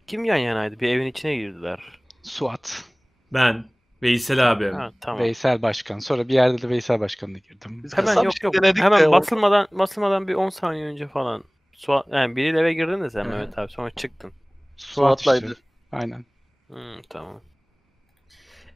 kim yan yanaydı? Bir evin içine girdiler. Suat, Ben, Veysel abim. Ha tamam. Veysel Başkan. Sonra bir yerde de Veysel Başkan'la girdim. Biz Hemen yok şey yok. de Hemen o- basılmadan basılmadan bir 10 saniye önce falan. Suat, yani biriyle eve girdin de sen Hı. Mehmet abi sonra çıktın. Suat Suat'laydı. işte. Aynen. Hmm, tamam.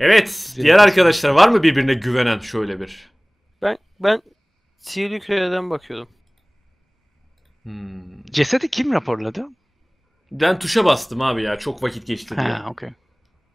Evet, diğer arkadaşlar var mı birbirine güvenen şöyle bir? Ben ben sihirli küreden bakıyordum. Hmm. Cesedi kim raporladı? Ben tuşa bastım abi ya çok vakit geçti diye. Ha, okey.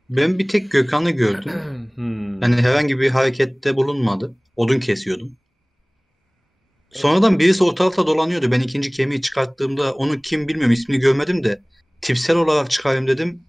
Ben bir tek Gökhan'ı gördüm. Hmm. Yani herhangi bir harekette bulunmadı. Odun kesiyordum. Sonradan birisi ortalıkta dolanıyordu. Ben ikinci kemiği çıkarttığımda onu kim bilmiyorum ismini görmedim de tipsel olarak çıkarayım dedim.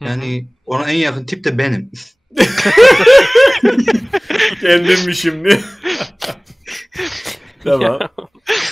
Yani ona en yakın tip de benim. Kendim mi şimdi? tamam.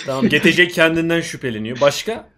tamam. Getecek kendinden şüpheleniyor. Başka?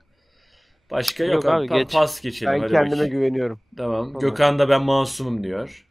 Başka yok, Yok abi. geç. Pas geçelim. Ben hadi kendime bakayım. güveniyorum. Tamam. Tamam. Gökhan da ben masumum diyor.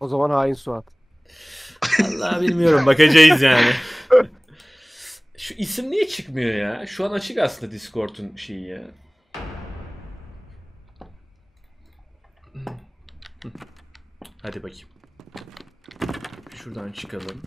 O zaman hain Suat. Allah bilmiyorum. Bakacağız yani. Şu isim niye çıkmıyor ya? Şu an açık aslında Discord'un şeyi ya. Hadi bakayım. Şuradan çıkalım.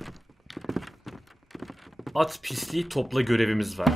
At pisliği topla görevimiz var.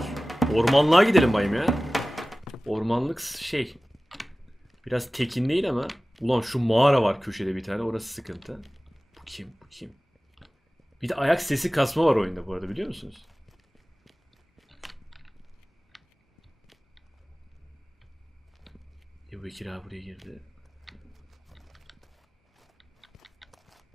Ormanlığa gidelim bayım ya. Ormanlık şey. Biraz tekin değil ama. Ulan şu mağara var köşede bir tane. Orası sıkıntı. Bu kim? Bu kim? Bir de ayak sesi kasma var oyunda bu arada biliyor musunuz? Ebu Bekir abi buraya girdi.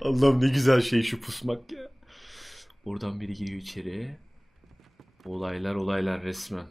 Allah'ım ne güzel şey şu pusmak ya. Oradan biri giriyor içeri. Olaylar olaylar resmen.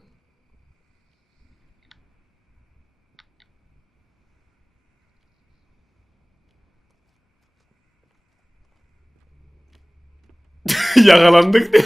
Yakalandık diye.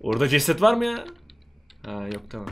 Orada ceset var mı ya? Ha yok tamam.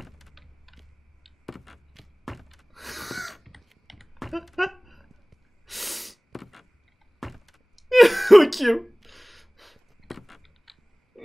kim?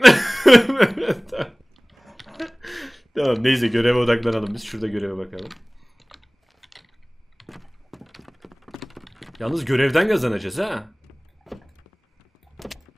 tamam neyse göreve odaklanalım biz. Şurada göreve bakalım. Yalnız görevden kazanacağız ha.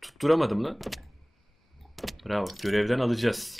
Tutturamadım lan. Bravo. Görevden alacağız.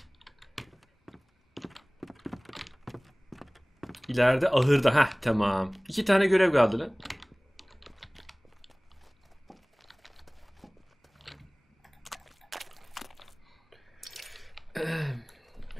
İleride ahırda. ha tamam. İki tane görev kaldı lan.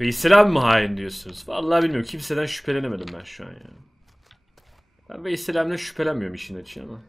Veysel abi mi hain diyorsunuz? Vallahi bilmiyorum. Kimseden şüphelenemedim ben şu an ya. Ben Veysel abimden şüphelenmiyorum işin açığı ama.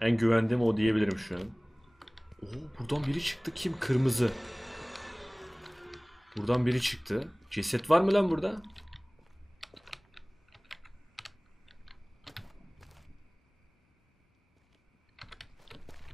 En güvendiğim o diyebilirim şu an. Oo, buradan biri çıktı. Kim? Kırmızı. Buradan biri çıktı. Ceset var mı lan burada?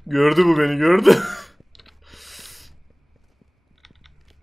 Gördü bu beni gördü.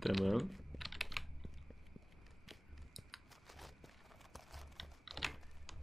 tamam.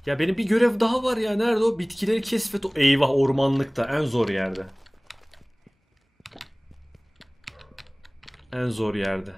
Ya benim bir görev daha var ya. Nerede o? Bitkileri kesfet. o- Eyvah ormanlıkta. En zor yerde. En zor yerde.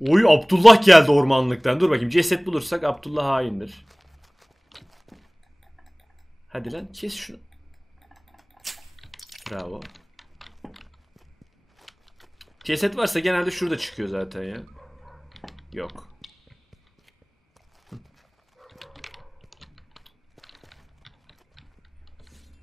Oy Abdullah geldi ormanlıktan. Dur bakayım ceset bulursak Abdullah haindir. Hadi lan kes şunu. Bravo. Ceset varsa genelde şurada çıkıyor zaten ya. Yok.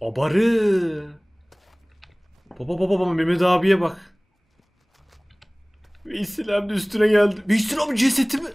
Abarı. Baba baba baba Mehmet abiye bak. Veysel abi de üstüne geldi. Veysel abi cesedi mi?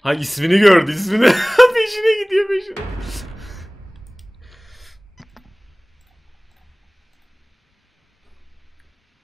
Ha ismini gördü ismini. peşine gidiyor peşine.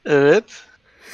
Evet.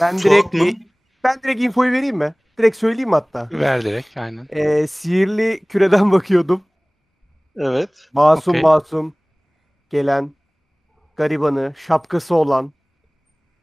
Ben direkt mı? Ben direkt infoyu vereyim mi? Direkt söyleyeyim mi hatta? Ver direkt aynen. Ee, sihirli küreden bakıyordum. Evet. Masum Okey. masum gelen garibanı şapkası olan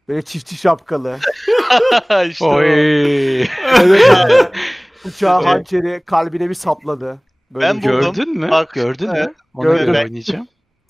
böyle çiftçi şapkalı. işte o. Oy. Evet abi. Bıçağı Evet. hançeri kalbine bir sapladı. Böyle Ben buldum. Gördün mü? Bak, Gördün evet. mü? Ona Gördüm. göre oynayacağım.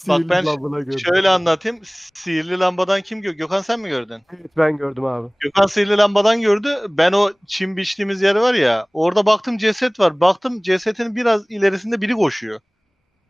Bak sihirli ben gördüm. Şöyle anlatayım. Sihirli lambadan kim gördü? Gökhan sen mi gördün? Evet ben gördüm abi. Gökhan sihirli lambadan gördü. Ben o çim biçtiğimiz yer var ya. Orada baktım ceset var. Baktım cesetin biraz ilerisinde biri koşuyor.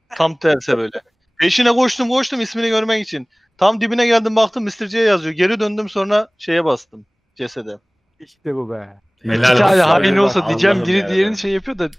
Tam terse böyle. Peşine koştum koştum ismini görmek için. Tam dibine geldim baktım Mr. C yazıyor. Geri döndüm sonra şeye bastım cesede. İşte bu be. Bir tane hain olsa Allah'ım diyeceğim biri ya. diğerini şey yapıyor da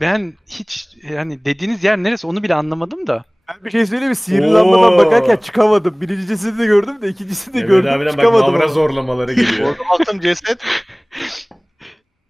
ben hiç yani dediğiniz yer neresi onu bile anlamadım da. Ben bir şey söyleyeyim mi? Sihirli Oo. lambadan bakarken çıkamadım. Birincisini de gördüm de ikincisini de Mehmet gördüm. abiden bak çıkamadım. mavra ama. zorlamaları geliyor. Orada baktım ceset.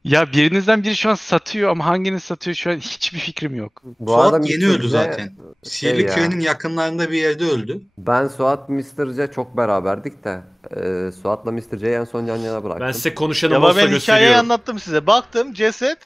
Ya birinizden biri şu an satıyor ama hanginiz satıyor şu an hiçbir fikrim yok. Bu Suat yeni öldü zaten. Sihirli şey ya. kürenin yakınlarında bir yerde öldü. Ben Suat Mr. C çok beraberdik de e, Suat'la Mr. C'yi en son yan yana bıraktım. Ben size konuşanı Ya olsa ben hikayeyi gösteriyorum. anlattım size. Baktım ceset.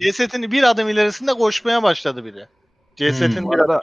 Cesetin bir adım ilerisinde koşmaya başladı biri. Cesetin Hmm. Bir adım. arada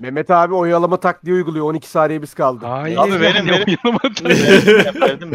Mehmet abi oyalama taktiği uyguluyor. 12 saniye biz kaldı. Hayır. Abi benim- oynamadım. Verdim.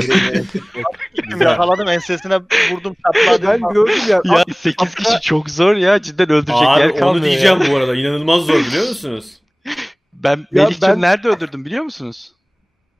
Gittim yakaladım ensesine vurdum çatladı. Ben gördüm ya. ya 8 kişi çok zor ya cidden öldürecek yer Abi kalmıyor onu ya. diyeceğim bu arada. İnanılmaz zor biliyor musunuz? Ben Ya ben- nerede öldürdüm biliyor musunuz?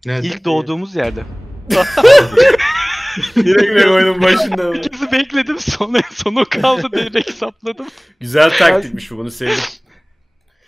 Nerede? İlk doğduğumuz yerde. Direkt oyunun başında. Herkesi bekledim sonra sonu kaldı direkt sapladım. Güzel taktikmiş bu bunu sevdim.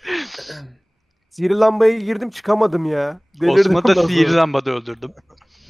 Sihirli lambaya girdim çıkamadım ya. Delirdim Osman'ı da sihirli lambada öldürdüm.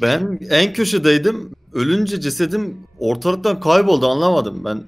Ben en köşedeydim. Ölünce cesedim ortalıktan kayboldu anlamadım. Ben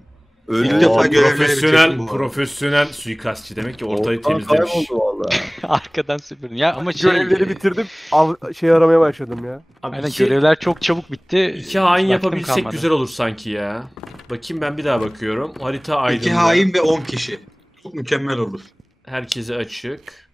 İlk defa profesyonel, profesyonel suikastçı demek ki ortayı ortadan temizlemiş. kayboldu vallahi. Arkadan süpürdüm. Ya ama şey, Görevleri bitirdim. Av, şey aramaya başladım ya. Abi Aynen iki, görevler çok çabuk bitti. iki hain Vaktim yapabilsek kalmadı. güzel olur sanki ya. Bakayım ben bir daha bakıyorum. Harita aydınlığı. İki hain ve 10 kişi. Çok mükemmel olur. Herkese açık.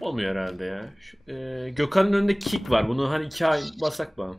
Olmuyor herhalde ya. Şu- e, Gökhan'ın önünde kick var. Bunu hani iki hain basak mı?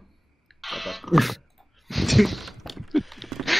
Bak.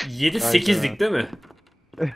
7-8'lik değil mi?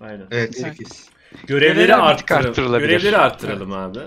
Aynen. Evet 8. Görevleri arttıralım. Görevleri arttıralım abi.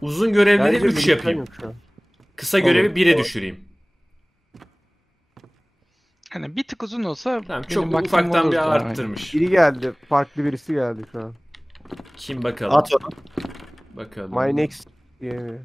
Uzun görevleri Bence 3 Melihcan yapayım. yok şu an. Kısa görevi Olur. 1'e düşüreyim. Hani bir tık uzun olsa Tamam benim çok maksimum ufaktan olurdu. bir arttırmış. Biri geldi. Farklı birisi geldi şu an. Kim bakalım. At onu. Bakalım. My next diye mi?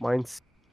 Mine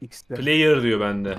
X'de. Player diyor bende.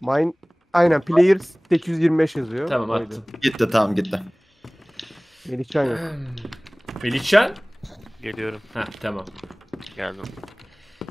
Mine Aynen player 825 yazıyor. Tamam Oydu. attım. Gitti tamam gitti. Melihcan yok. Melihcan? Geliyorum. Heh tamam. Geldim.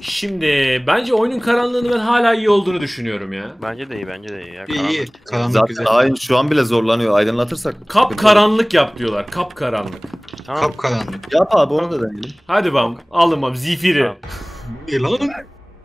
Şimdi bence oyunun karanlığını ben hala iyi olduğunu düşünüyorum ya. Bence de iyi bence de iyi. Ya, İyi iyi. karanlık. Karanlık Zaten güzel. hain şu an bile zorlanıyor. Aydınlatırsak. Kap karanlık yap diyorlar. Kap karanlık. Tamam. Kap karanlık. Yap abi onu da deneyelim. Hadi bam. Alın bam. Zifiri. Tamam. İyi lan.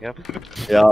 Yap. Ya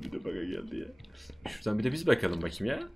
Bir de baka geldi ya. Şuradan bir de biz bakalım bakayım ya.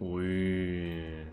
Oy.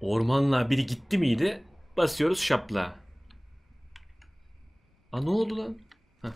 Ormanla biri gitti miydi? Basıyoruz şapla. Aa ne oldu lan? Heh.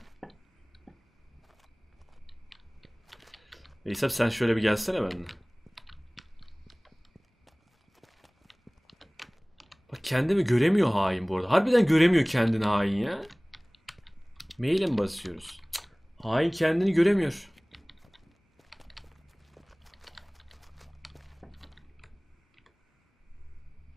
Sen şöyle bir gelsene benimle. Bak kendimi göremiyor hain bu arada. Harbiden göremiyor kendini hain ya. Maile mi basıyoruz? Hain kendini göremiyor.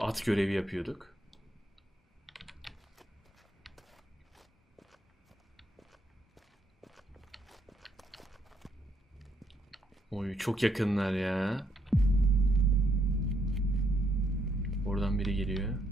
At görevi yapıyorduk. Oy çok yakınlar ya. Oradan biri geliyor.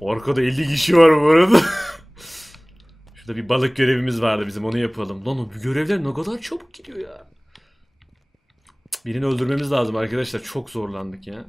Arkada 50 kişi var bu arada. Şurada bir balık görevimiz vardı bizim onu yapalım. Lan o görevler ne kadar çabuk gidiyor ya. Birini öldürmemiz lazım arkadaşlar. Çok zorlandık ya.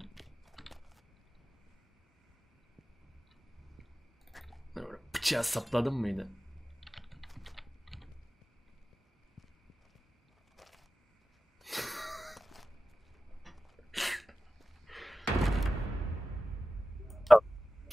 Bıçağı sapladım mıydı?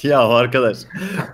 Ya arkadaş.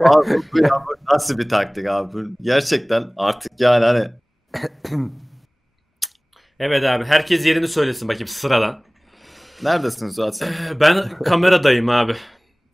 abi bu, ya bu nasıl bir taktik abi? Bu Gerçekten artık yani hani Evet abi herkes yerini söylesin bakayım sıradan. neredesin Suat sen? Ben kameradayım abi.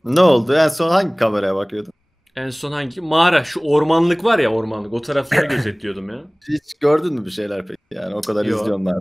Ne oldu? En son hangi kameraya bakıyordun? En son hangi? Mağara. Şu ormanlık var ya ormanlık. O tarafları gözetliyordum ya. Hiç gördün mü bir şeyler peki? Yani o kadar ben.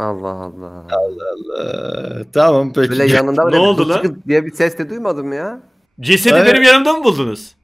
Allah Allah. Ee, tamam peki. Böyle yanında böyle Ne oldu lan? diye bir ses de duymadım ya. Cesedi Evet. benim yanımda mı buldunuz?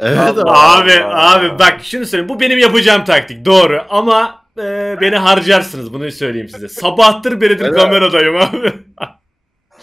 Evet Abi abi bak şunu söyleyeyim. Bu benim yapacağım taktik. Doğru ama e, beni harcarsınız bunu söyleyeyim size. Sabahtır beridir kameradayım abi.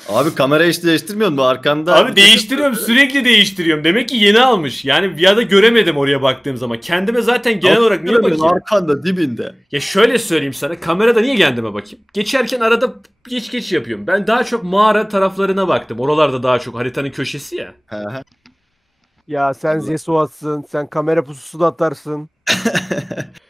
Abi kamerayı hiç değiştirmiyor mu? Arkanda abi değiştiriyorum sürekli değiştiriyorum. Demek ki yeni almış. Yani bir ara göremedim oraya baktığım zaman. Kendime zaten genel olarak niye bakayım? Arkanda dibinde. Ya şöyle söyleyeyim sana. Kamerada niye kendime bakayım? Geçerken arada geç geç yapıyorum. Ben daha çok mağara taraflarına baktım. Oralarda daha çok haritanın köşesi ya. He he. Ya sen Zesuat'sın, sen kamera pususu da atarsın.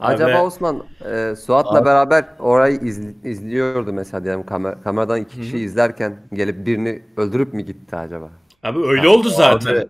Acaba Abi- Osman e, Suat'la Abi- beraber orayı izli- izliyordu mesela diyelim kamer kameradan iki kişi izlerken gelip birini öldürüp mü gitti acaba? Abi öyle oldu zaten. Abi,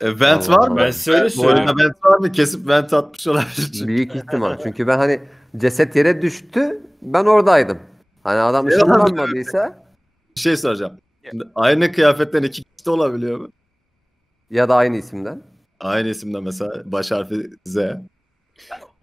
e, vent Allah var mı? Ben söyle Bu söyleyeyim. vent var mı? Kesip vent atmış olabilir. çünkü. Büyük ihtimal. Çünkü ben hani ceset yere düştü. Ben oradaydım. Hani adam ışınlanmadıysa Bir şey soracağım. Şimdi aynı kıyafetten iki kişi de olabiliyor mu? ya da aynı isimden. Aynı isimde mesela baş harfi Z.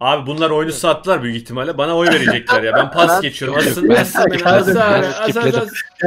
Abi bunlar oyunu sattılar büyük ihtimalle. Bana oy verecekler ya. Ben pas geçiyorum. Asın asın beni.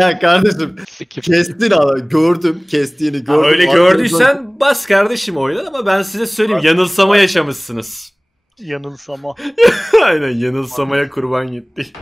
Ya kardeşim kestin abi gördüm kestiğini Ha, gördüm. Öyle Arkadaşlar- gördüysen bas kardeşim oyundan ama ben size söyleyeyim yanılsama yaşamışsınız. Yanılsama. Aynen yanılsamaya kurban gittik.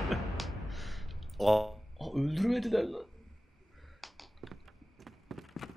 Aa, öldürmediler lan.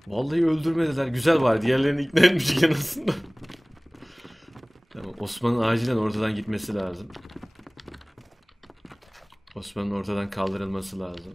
Vallahi öldürmediler. Güzel var. Diğerlerini ikna etmiş yanılsın. Osman'ın acilen ortadan gitmesi lazım. Osman'ın ortadan kaldırılması lazım.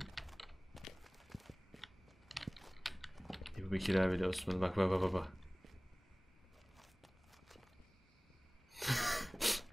Ebu Bekir abiyle Osman. Bak bak bak. bak.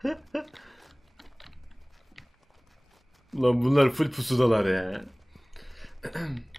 Lan bunlar full pusudalar ya.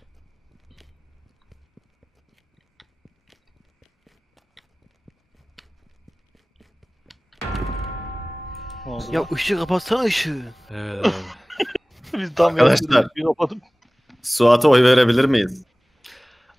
Ya ışığı kapatsana ışığı. Evet abi. Biz tam Arkadaşlar. yaptık, bir kapadım. Suat'a oy verebilir miyiz?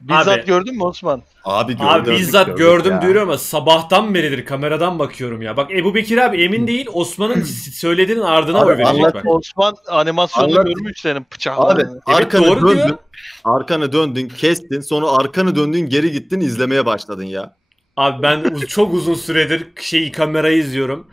Bizzat Abi- gördün mü Osman? Abi gördüm. Abi bizzat gördüm ya. diyorum ama sabahtan beridir kameradan bakıyorum ya. Bak Ebu Bekir abi emin değil Osman'ın söylediğinin ardına Abi oy verecek anlat- bak. Osman animasyonunu Anlat. görmüş senin Abi bıçaklarını. arkanı doğru döndün. diyor. Arkanı döndün, kestin. Sonra arkanı döndün, geri gittin, izlemeye başladın ya. Abi ben uz- çok uzun süredir şeyi kamerayı izliyorum.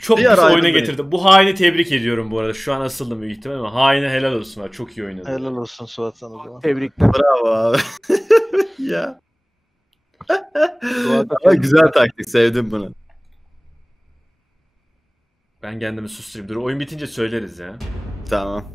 Çok ara güzel oyuna getirdim. Bu haini tebrik ediyorum bu arada. Şu an asıldım büyük ihtimal ama haine helal olsun abi. Çok iyi oynadı. Helal olsun Suat sana o zaman. Tebrikler. Bravo abi. ya. Ama güzel taktik, sevdim bunu. Ben kendimi susturayım. Dur oyun bitince söyleriz ya. Tamam.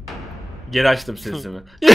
Geri açtım sesimi.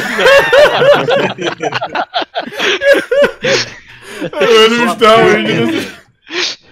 Ölmüş daha oyuncunuz.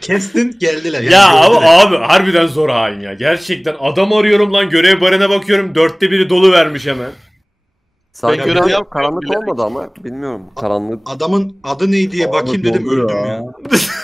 Kestin geldiler. Yani Ya ama gördüler. abi harbiden zor hain ya. Gerçekten adam arıyorum lan görev barına bakıyorum dörtte biri dolu vermiş hemen. Sanki görev yapmıyorum karanlık bile. olmadı ama bilmiyorum. Karanlık. Adamın adı ne diye bakayım dedim öldüm ya.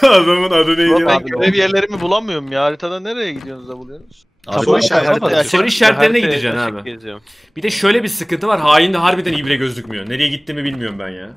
Adamın adı neydi? Ben lan? görev yerlerimi bulamıyorum ya. Haritada nereye gidiyorsunuz da buluyorsunuz? Abi, Soru işareti. Ama- Soru işaretlerine gideceksin abi. geziyorum. Bir de şöyle bir sıkıntı var. Hain de harbiden ibre gözükmüyor. Nereye gittiğimi bilmiyorum ben ya.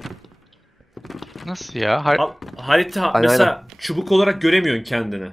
Nasıl ya? Har- Ha- harita Aynen, mesela çubuk olarak göremiyorsun kendini.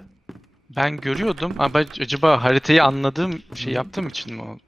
ben görüyordum ama acaba haritayı anladığım şey yaptığım için mi o?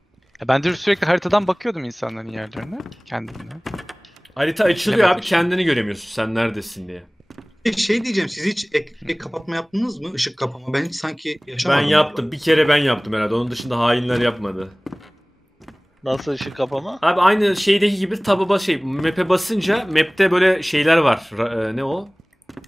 Ya ben de sürekli haritadan bakıyordum insanların yerlerine kendimle. Harita açılıyor Bilemedim abi kendini göremiyorsun sen neredesin diye. Bir şey diyeceğim siz hiç ek, ek kapatma yaptınız mı? Işık kapama. Ben hiç sanki Ben yaşamadım. yaptım. Bir kere ben yaptım herhalde. Onun dışında hainler yapmadı. Nasıl ışık kapama? Abi aynı şeydeki gibi taba bas şey map'e basınca map'te böyle şeyler var. Ra- e, ne o?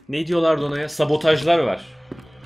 Ne diyorlardı ona ya? Sabotajlar var.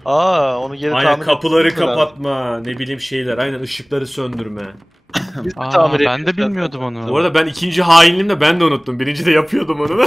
Aa onu geri Aynen tamir kapıları lazım. kapatma, ne bileyim şeyler. Aynen ışıkları söndürme. Biz de Aa, tamir ben de bilmiyordum onu. Bu arada ben ikinci hainliğimde ben de unuttum. Birinci de yapıyordum onu.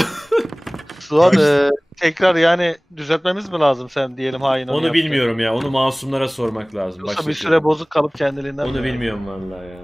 Suat e, tekrar yani düzeltmemiz mi lazım sen diyelim hain onu yaptın. bilmiyorum ya. Onu masumlara sormak lazım. Yoksa Başka bir süre bozuk kalıp kendiliğinden Onu mi? bilmiyorum vallahi ya.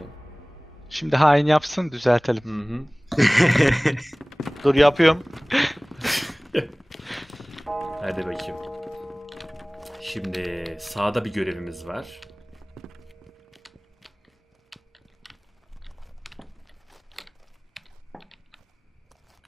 Şimdi hain yapsın düzeltelim. Hı hı. Dur yapıyorum. Hadi bakayım. Şimdi sağda bir görevimiz var.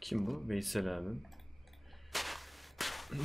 Kim bu? Veysel abi.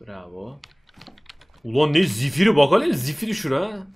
Bravo. Ulan ne zifiri bak zifiri şura.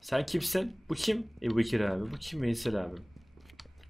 Sen kimsin? Bu kim? Ebu Bekir abi. Bu kim? Veysel abi.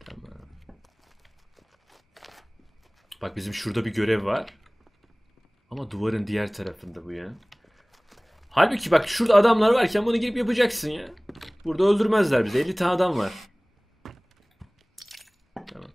Tamam. Bak bizim şurada bir görev var. Ama duvarın diğer tarafında bu ya. Halbuki bak şurada adamlar varken bunu girip yapacaksın ya. Burada öldürmezler bizi. 50 tane adam var. Tamam.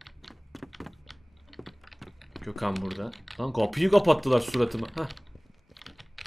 Gökhan burada. Lan kapıyı kapattılar suratıma. Hah.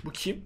Bu kim?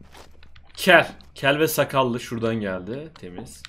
Kel. Kel ve sakallı şuradan geldi. Temiz.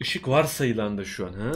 Işık var sayılanda şu an. Ha,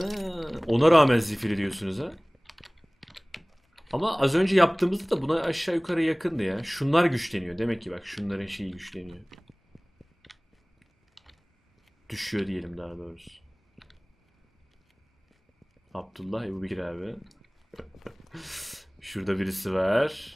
ona rağmen zifiri diyorsunuz ha. Ama az önce yaptığımızda da buna aşağı yukarı yakındı ya. Şunlar güçleniyor. Demek ki bak şunların şeyi güçleniyor. Düşüyor diyelim daha doğrusu. Abdullah Ebu Bekir abi. Şurada birisi var.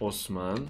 Osman.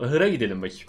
Ahıra gidelim bakayım.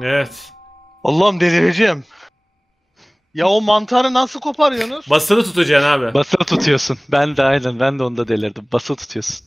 Evet. Allah'ım delireceğim. Ya o mantarı nasıl koparıyorsunuz? Basılı tutacaksın abi. Basılı tutuyorsun. Ben de aynen ben de onda delirdim. Basılı tutuyorsun.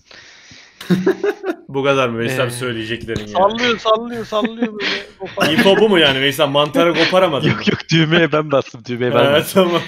Bu kadar mı Veysel Ee, söyleyeceklerin ya? Sallıyor sallıyor sallıyor böyle. İpo bu mu yani Veysel? Mantarı koparamadın mı? yok yok düğmeye ben bastım. Düğmeye ben Ha, bastım. tamam.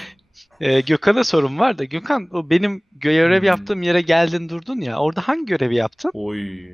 Ee, Gökhan'a sorum var da Gökhan o benim görev Hmm. yaptığım yere geldin durdun ya. Orada hangi görevi yaptın? Oy.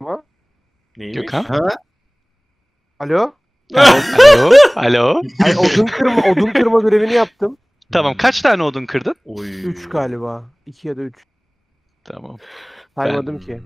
Ama- Neymiş? Gökhan? Alo? Alo? Alo? Ay, odun kırma, odun kırma görevini yaptım. Tamam kaç tane odun kırdın? Oy. 3 galiba. 2 ya da 3. Tamam. Saymadım ki. Hmm.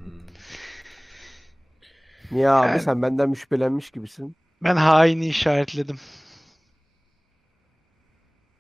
Niye abi Yani- sen benden şüphelenmiş gibisin. Ben haini işaretledim.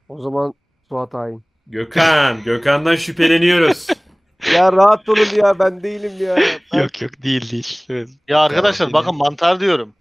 O zaman Suat hain. Gökhan. Gökhan'dan şüpheleniyoruz. Ya rahat olun ya ben değilim ya. Ben- Yok yok değil değil. Evet. Ya arkadaşlar Tamam, bakın mantar diyorum.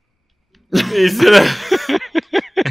Abi.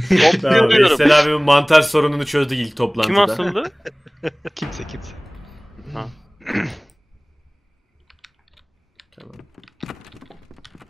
Topluyor Tamam, diyorum. Veysel abimin mantar sorununu çözdük ilk Kim toplantıda. asıldı? Kimse kimse. Tamam.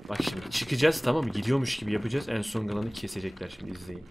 Bak şimdi çıkacağız tamam? Gidiyormuş gibi yapacağız. En son kalanı kesecekler şimdi izleyin.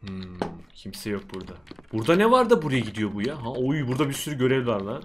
Hmm, kimse yok burada. Burada ne var da buraya gidiyor bu ya? Ha, oy burada bir sürü görev var lan.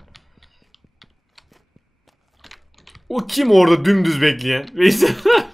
O kim orada dümdüz bekleyen? Veysel.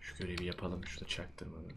Şu görevi yapalım şurada çaktırmadan.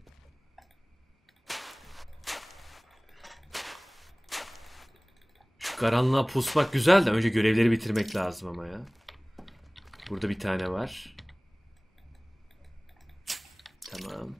Şu karanlığa pusmak güzel de önce görevleri bitirmek lazım ama ya. Burada bir tane var. Tamam.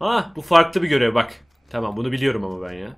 Ah bu farklı bir görev bak. Tamam bunu biliyorum ama ben ya.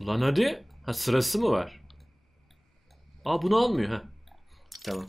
Ulan hadi. Ha sırası mı var? Aa bunu almıyor ha. Tamam.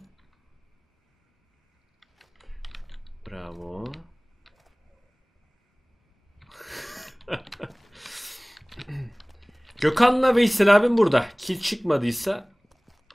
Bravo. Gökhan'la Veysel abim burada. Kil çıkmadıysa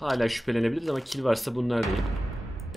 hala şüphelenebiliriz ama kil varsa bunlar değil.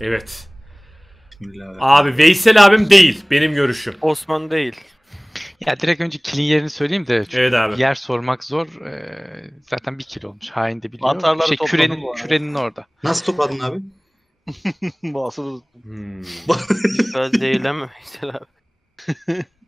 Evet. Abi Veysel abim değil. Benim görüşüm. Osman değil. Ya direkt önce kilin yerini söyleyeyim de çünkü Evet abi. yer sormak zor. Ee, zaten bir kil olmuş. Hain de biliyor. Mantarları şey, kürenin, kürenin orada. Nasıl topladın abi? Basılı. Hmm. Böyle değil ama Veysel abi.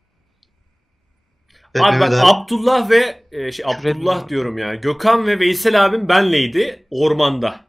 Abi bak. Abdullah ve e, şey Abdullah diyorum ya. Gökhan ve Veysel abim benleydi ormanda.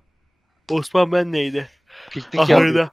Osman ben neydi? Piknik yaptık.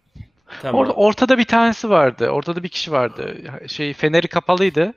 Tamam. Orada ortada bir tanesi vardı. Ortada bir kişi vardı. Şey feneri kapalıydı.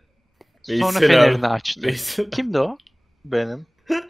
Sonra Veysel fenerini abi. açtı. Veysel. Kimdi o? Benim.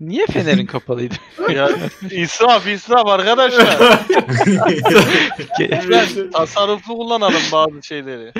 Niye fenerin kapalıydı? Ya israf israf arkadaşlar. Tasarruflu kullanalım bazı şeyleri.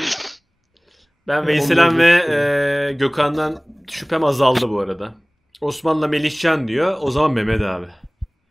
Ben Veysel'en ve e, Gökhan'dan şüphem azaldı bu arada. Osman'la Melihcan diyor. O zaman Mehmet abi.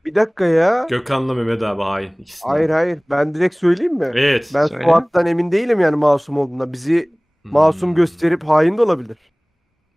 Bir dakika ya. Gökhan'la Mehmet abi hain. ikisi de. Hayır hayır. Ben direkt söyleyeyim mi? Evet. Ben Söyle. Suat'tan emin değilim yani masum olduğuna. Bizi Hmm. masum gösterip hain de olabilir.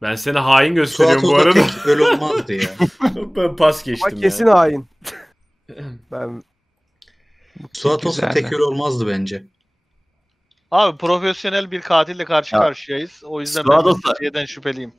Ben seni hain Suat gösteriyorum bu olsa arada. tek öyle olmazdı ya. ben pas geçtim Ama ya. kesin hain. ben Suat olsa Güzeldi. tek öyle olmazdı bence. Abi profesyonel bir katille karşı Ya. karşıyayız. O yüzden Suat ben şeyden şüpheliyim.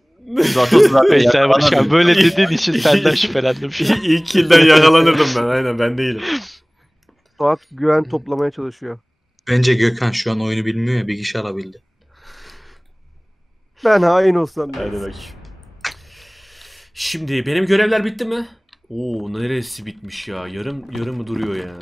Zaten zaten Veysel Başkan böyle dediğin için senden şüphelendim şu an. İlk kilden yakalanırdım ben. Aynen ben değilim. Suat güven toplamaya çalışıyor. Bence Gökhan şu an oyunu bilmiyor ya bir kişi alabildi. Ben hain olsam. Hadi bakayım. Şimdi benim görevler bitti mi? Oo neresi bitmiş ya? Yarım yarımı duruyor ya.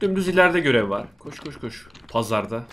Dümdüz ileride görev var. Koş koş koş. Pazarda.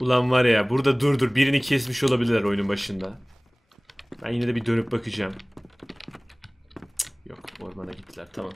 Ulan var ya burada dur dur birini kesmiş olabilirler oyunun başında. Ben yine de bir dönüp bakacağım. Cık, Yok ormana gittiler tamam.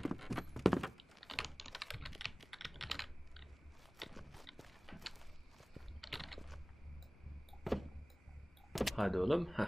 Hadi oğlum. Heh.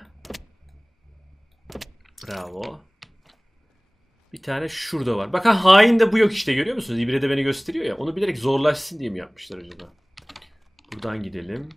Bravo. Bir tane şurada var. Bakın hain de bu yok işte görüyor musunuz? İbre de beni gösteriyor ya. Onu bilerek zorlaşsın diye mi yapmışlar acaba? Buradan gidelim.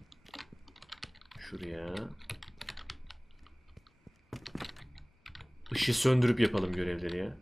Şuraya. Işığı söndürüp yapalım görevleri ya.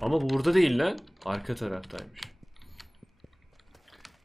Ama bu burada değil lan. Arka taraftaymış.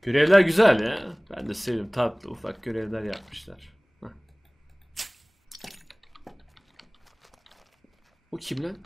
Görevler güzel ya. Ben de sevdim. Tatlı ufak görevler yapmışlar. Heh. O kim lan?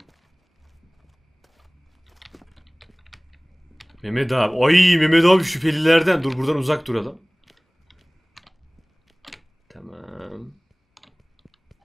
Mehmet abi. Ay Mehmet abi şüphelilerden. Dur buradan uzak duralım. Tamam.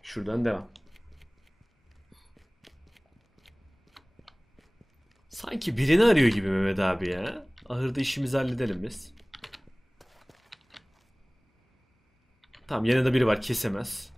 Şuradan devam. Sanki birini arıyor gibi Mehmet abi ya. Ahırda işimizi halledelim biz. Tamam yanında biri var kesemez.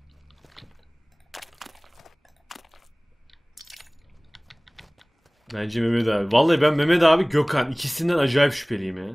Bence Mehmet abi. Vallahi ben Mehmet abi Gökhan ikisinden acayip şüpheliyim ya.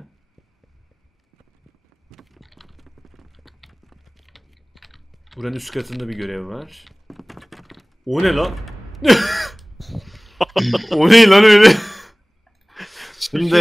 Buranın üst katında bir görev var. O ne lan? o ne lan öyle? Şimdi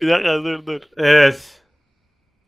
Bir dakika dur dur. Evet.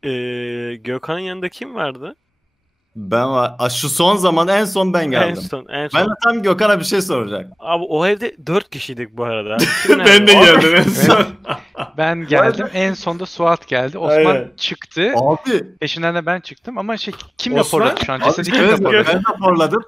Ee, Gökhan'ın yanında kim vardı? Ben var. Şu son zaman en son ben En geldim. son. En son. Ben de tam Gökhan'a bir şey soracak. Abi o evde 4 kişiydik bu arada. Ben de geldim en son. Ben geldim. En sonda Suat geldi. Osman Aynen. çıktı. Abi. Peşinden de ben çıktım ama şey kim Osman? raporladı şu an? Abi Cesedi kim raporladı? ben raporladım.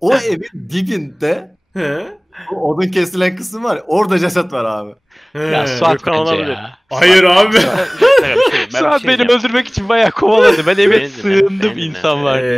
O evin dibinde He? O odun kesilen kısım var. ya, Orada ceset var abi. He. Ya Suat Gökhan bence olabilir. ya. Hayır abi. Şey Suat beni diyeceğim. öldürmek için bayağı kovaladı. Ben eve Beni dinle, sığındım insan var diye.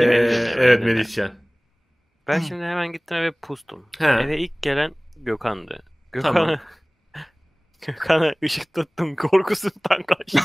Evet Melihcan. Ben şimdi hemen gittim eve pustum. He. Eve ilk gelen Gökhan'dı. Tamam. Gökhan'ı Gökhan'a ışık tuttum korkusundan kaçtı.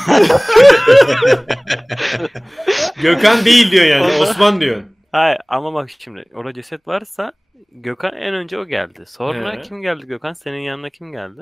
Gökhan değil diyor yani. Osman diyor. Hayır ama bak şimdi orada ceset varsa Gökhan en önce o geldi. Sonra He. kim geldi Gökhan? Senin yanına kim geldi?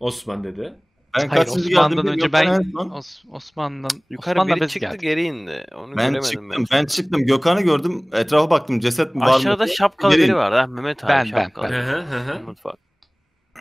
Osman dedi. Ben Hayır kaçıncı Osman'dan geldim önce Gökhan ben en son. Os- Osman'dan Yukarı Osman'la biri biz çıktı geldik. geri indi. Onu Ben göremedim çıktım. ben. Ben çıktım. Gökhan'ı gördüm. Etrafa baktım. Ceset mi var mı? Aşağıda şapkalı Geri biri indi. vardı. Ha, Mehmet abi Ben, ben, şapkalı. Hı hı hı hı. Mutfak.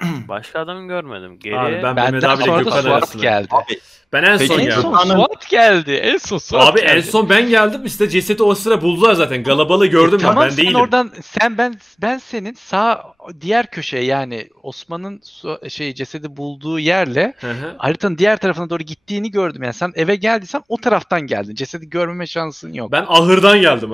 Başka adamı görmedim. Geriye Abi ben Mehmet Benden abiyle sonra da Gökhan Suat arasında. geldi. Abi, Ben en Peki, son En geldim. son Suat geldi. En son Suat Abi en geldi. son ben geldim işte cesedi o sıra buldular zaten. Galabalı gördüm ben. Tamam Ben sen değilim. oradan sen ben ben senin sağ diğer köşeye yani Osman'ın su- şey cesedi bulduğu yerle Hı hı. haritanın diğer tarafına doğru gittiğini gördüm. Yani sen eve geldiysen o taraftan geldin. Cesedi görmeme şansın yok. Ben ahırdan geldim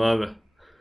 abi.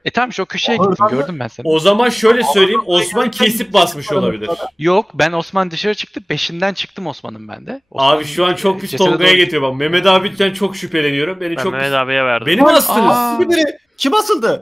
E tamam şu o köşeye gittim gördüm ben seni. O zaman şöyle söyleyeyim. Osman kesip basmış olabilir. Yok ben Osman dışarı çıktı. Peşinden çıktım Osman'ın ben de. Osman Abi şu an çok pis Tolga'ya getiriyor bak. Mehmet abiden çok şüpheleniyorum. Beni ben çok Mehmet abiye verdim. Beni mi astınız? Biri, kim asıldı?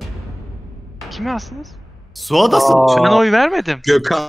kime astınız? Suat asıldı. Ben oy vermedim. Gökhan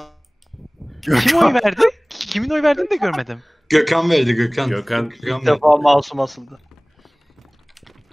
Kim oy verdi? Kimin oy verdiğini de görmedim. Gökhan verdi Gökhan. Gökhan. İlk verdi. defa masum asıldı.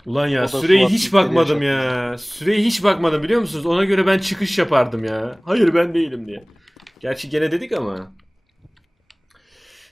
Ulan ya Suat hiç bakmadım ya. Süreye hiç bakmadım biliyor musunuz? Ona göre ben çıkış yapardım ya. Hayır ben değilim diye. Gerçi gene dedik ama.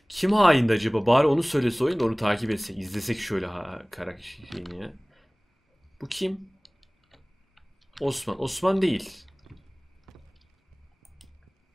Kim haindi acaba? Bari onu söylese oyun da onu takip etsek. izlesek şöyle ha, karak şeyini ya. Bu kim? Osman. Osman değil.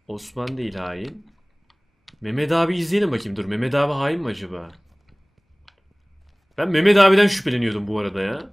Osman değil hain. Mehmet abi izleyelim bakayım. Dur Mehmet abi hain mi acaba? Ben Mehmet abiden şüpheleniyordum bu arada ya.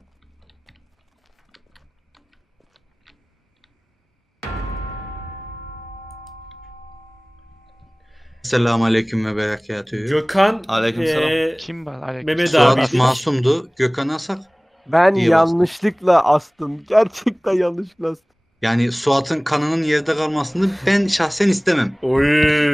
Selamun aleyküm ve berekatühü. Gökhan Aleykümselam. eee, Kim var? Aleyküm. Mehmet Suat abi. masumdu. Gökhan asak. Ben İyi yanlışlıkla astım. Gerçekten yanlışlıkla astım. Yani Suat'ın kanının yerde kalmasını ben şahsen istemem. Oy.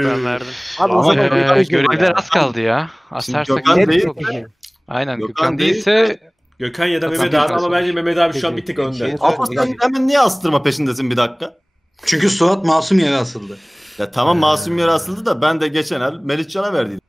Ben verdim. Abi o Ama zaman Ee, görevler az kaldı ya. Şimdi Asarsak Gökhan Net değil. Aynen Gökhan Gökhan, değil. değilse Gökhan ya da Tabii, Mehmet abi ama bence Mehmet abi şu an bir tık önde. Şey- Apo sen hemen niye astırma peşindesin bir dakika? Çünkü Suat masum yere asıldı. Ya tamam masum yere asıldı da ben de geçen el Melihcan'a verdiydim.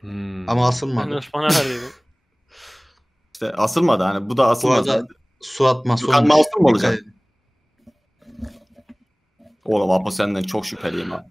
Hmm. Ama Ben asılmadı. Osman'a verdiydim. İşte asılmadı hani bu da Bu asılmadı. arada Suat masum. Gökhan masum mu olacak? Oğlum Apo senden çok şüpheliyim abi.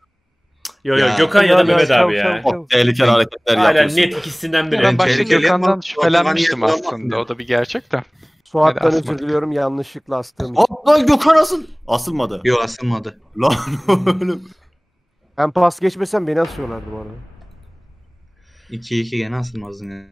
Yo yo Ya. Gökhan ya da Ya, Mehmet ya, abi ya. çabuk, Çok tehlikeli hareketler Hala yapıyorsun. net ikisinden biri. ben başta tehlikeli Gökhan'dan yapma, şüphelenmiştim aslında. O da bir gerçek de. Suat'tan Hadi özür diliyorum yanlışlıkla astığım için. Hop lan Gökhan asıl. Asılmadı. Yok asılmadı. Lan oğlum. Ben pas geçmesem beni asıyorlardı bu arada. 2-2 gene asılmazdın yani.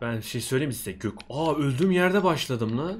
Ben bir şey söyleyeyim mi size? Gök... Aa öldüğüm yerde başladım lan.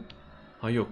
Ha yok.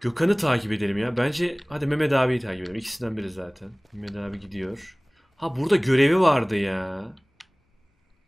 Gökhan'ı takip edelim ya. Bence hadi Mehmet abiyi takip edelim. İkisinden biri zaten. Mehmet abi gidiyor. Ha burada görevi vardı ya.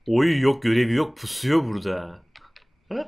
Oy yok görevi yok. Pusuyor burada.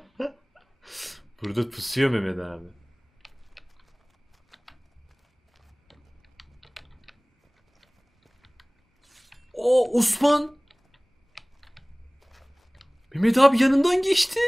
burada pusuyor Mehmet abi. O Osman. Mehmet abi yanından geçti.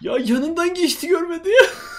Ya yanından geçti görmedi ya.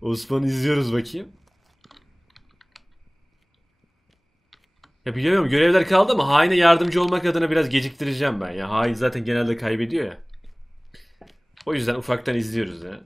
Osman izliyoruz bakayım. Ya biliyorum görevler kaldı ama haine yardımcı olmak adına biraz geciktireceğim ben ya. Hain zaten genelde kaybediyor ya. O yüzden ufaktan izliyoruz ya.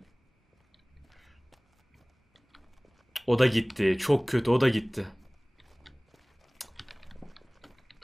O da gitti. Çok kötü o da gitti.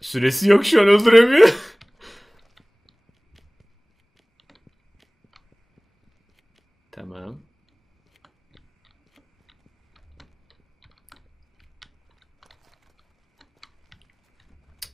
Süresi yok şu an öldüremiyor. tamam.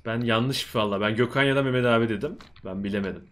Ben yanlış valla. Ben Gökhan ya da Mehmet abi dedim. Ben bilemedim.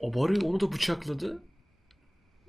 O bari onu da bıçakladı.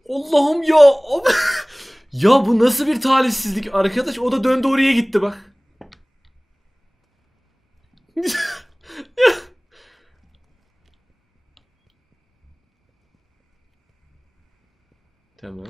Allah'ım ya. Ya bu nasıl bir talihsizlik arkadaş? O da döndü oraya gitti bak. tamam.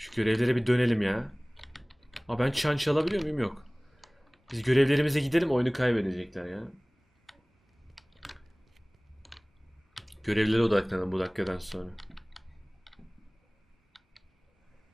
Şu görevlere bir dönelim ya. Aa ben çan çalabiliyor muyum? Yok. Biz görevlerimize gidelim oyunu kaybedecekler ya. Görevlere odaklanın bu dakikadan sonra.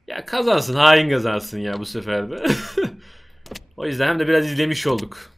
Ya kazansın, hain kazansın ya bu sefer de. o yüzden hem de biraz izlemiş olduk.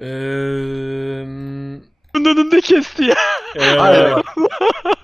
Eee... Bunun önünde kesti ya. Evet,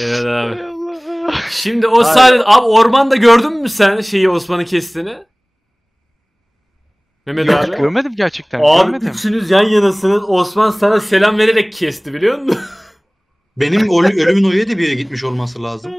evet. Abi. Şimdi o sahne... Abi ormanda gördün mü sen şeyi Osman'ın kestiğini? Mehmet abi. Görmedim gerçekten. Abi görmedim. üçünüz yan yanasınız. Osman sana selam vererek kesti biliyor musun? Benim ölümün oraya da bir yere gitmiş olması lazım.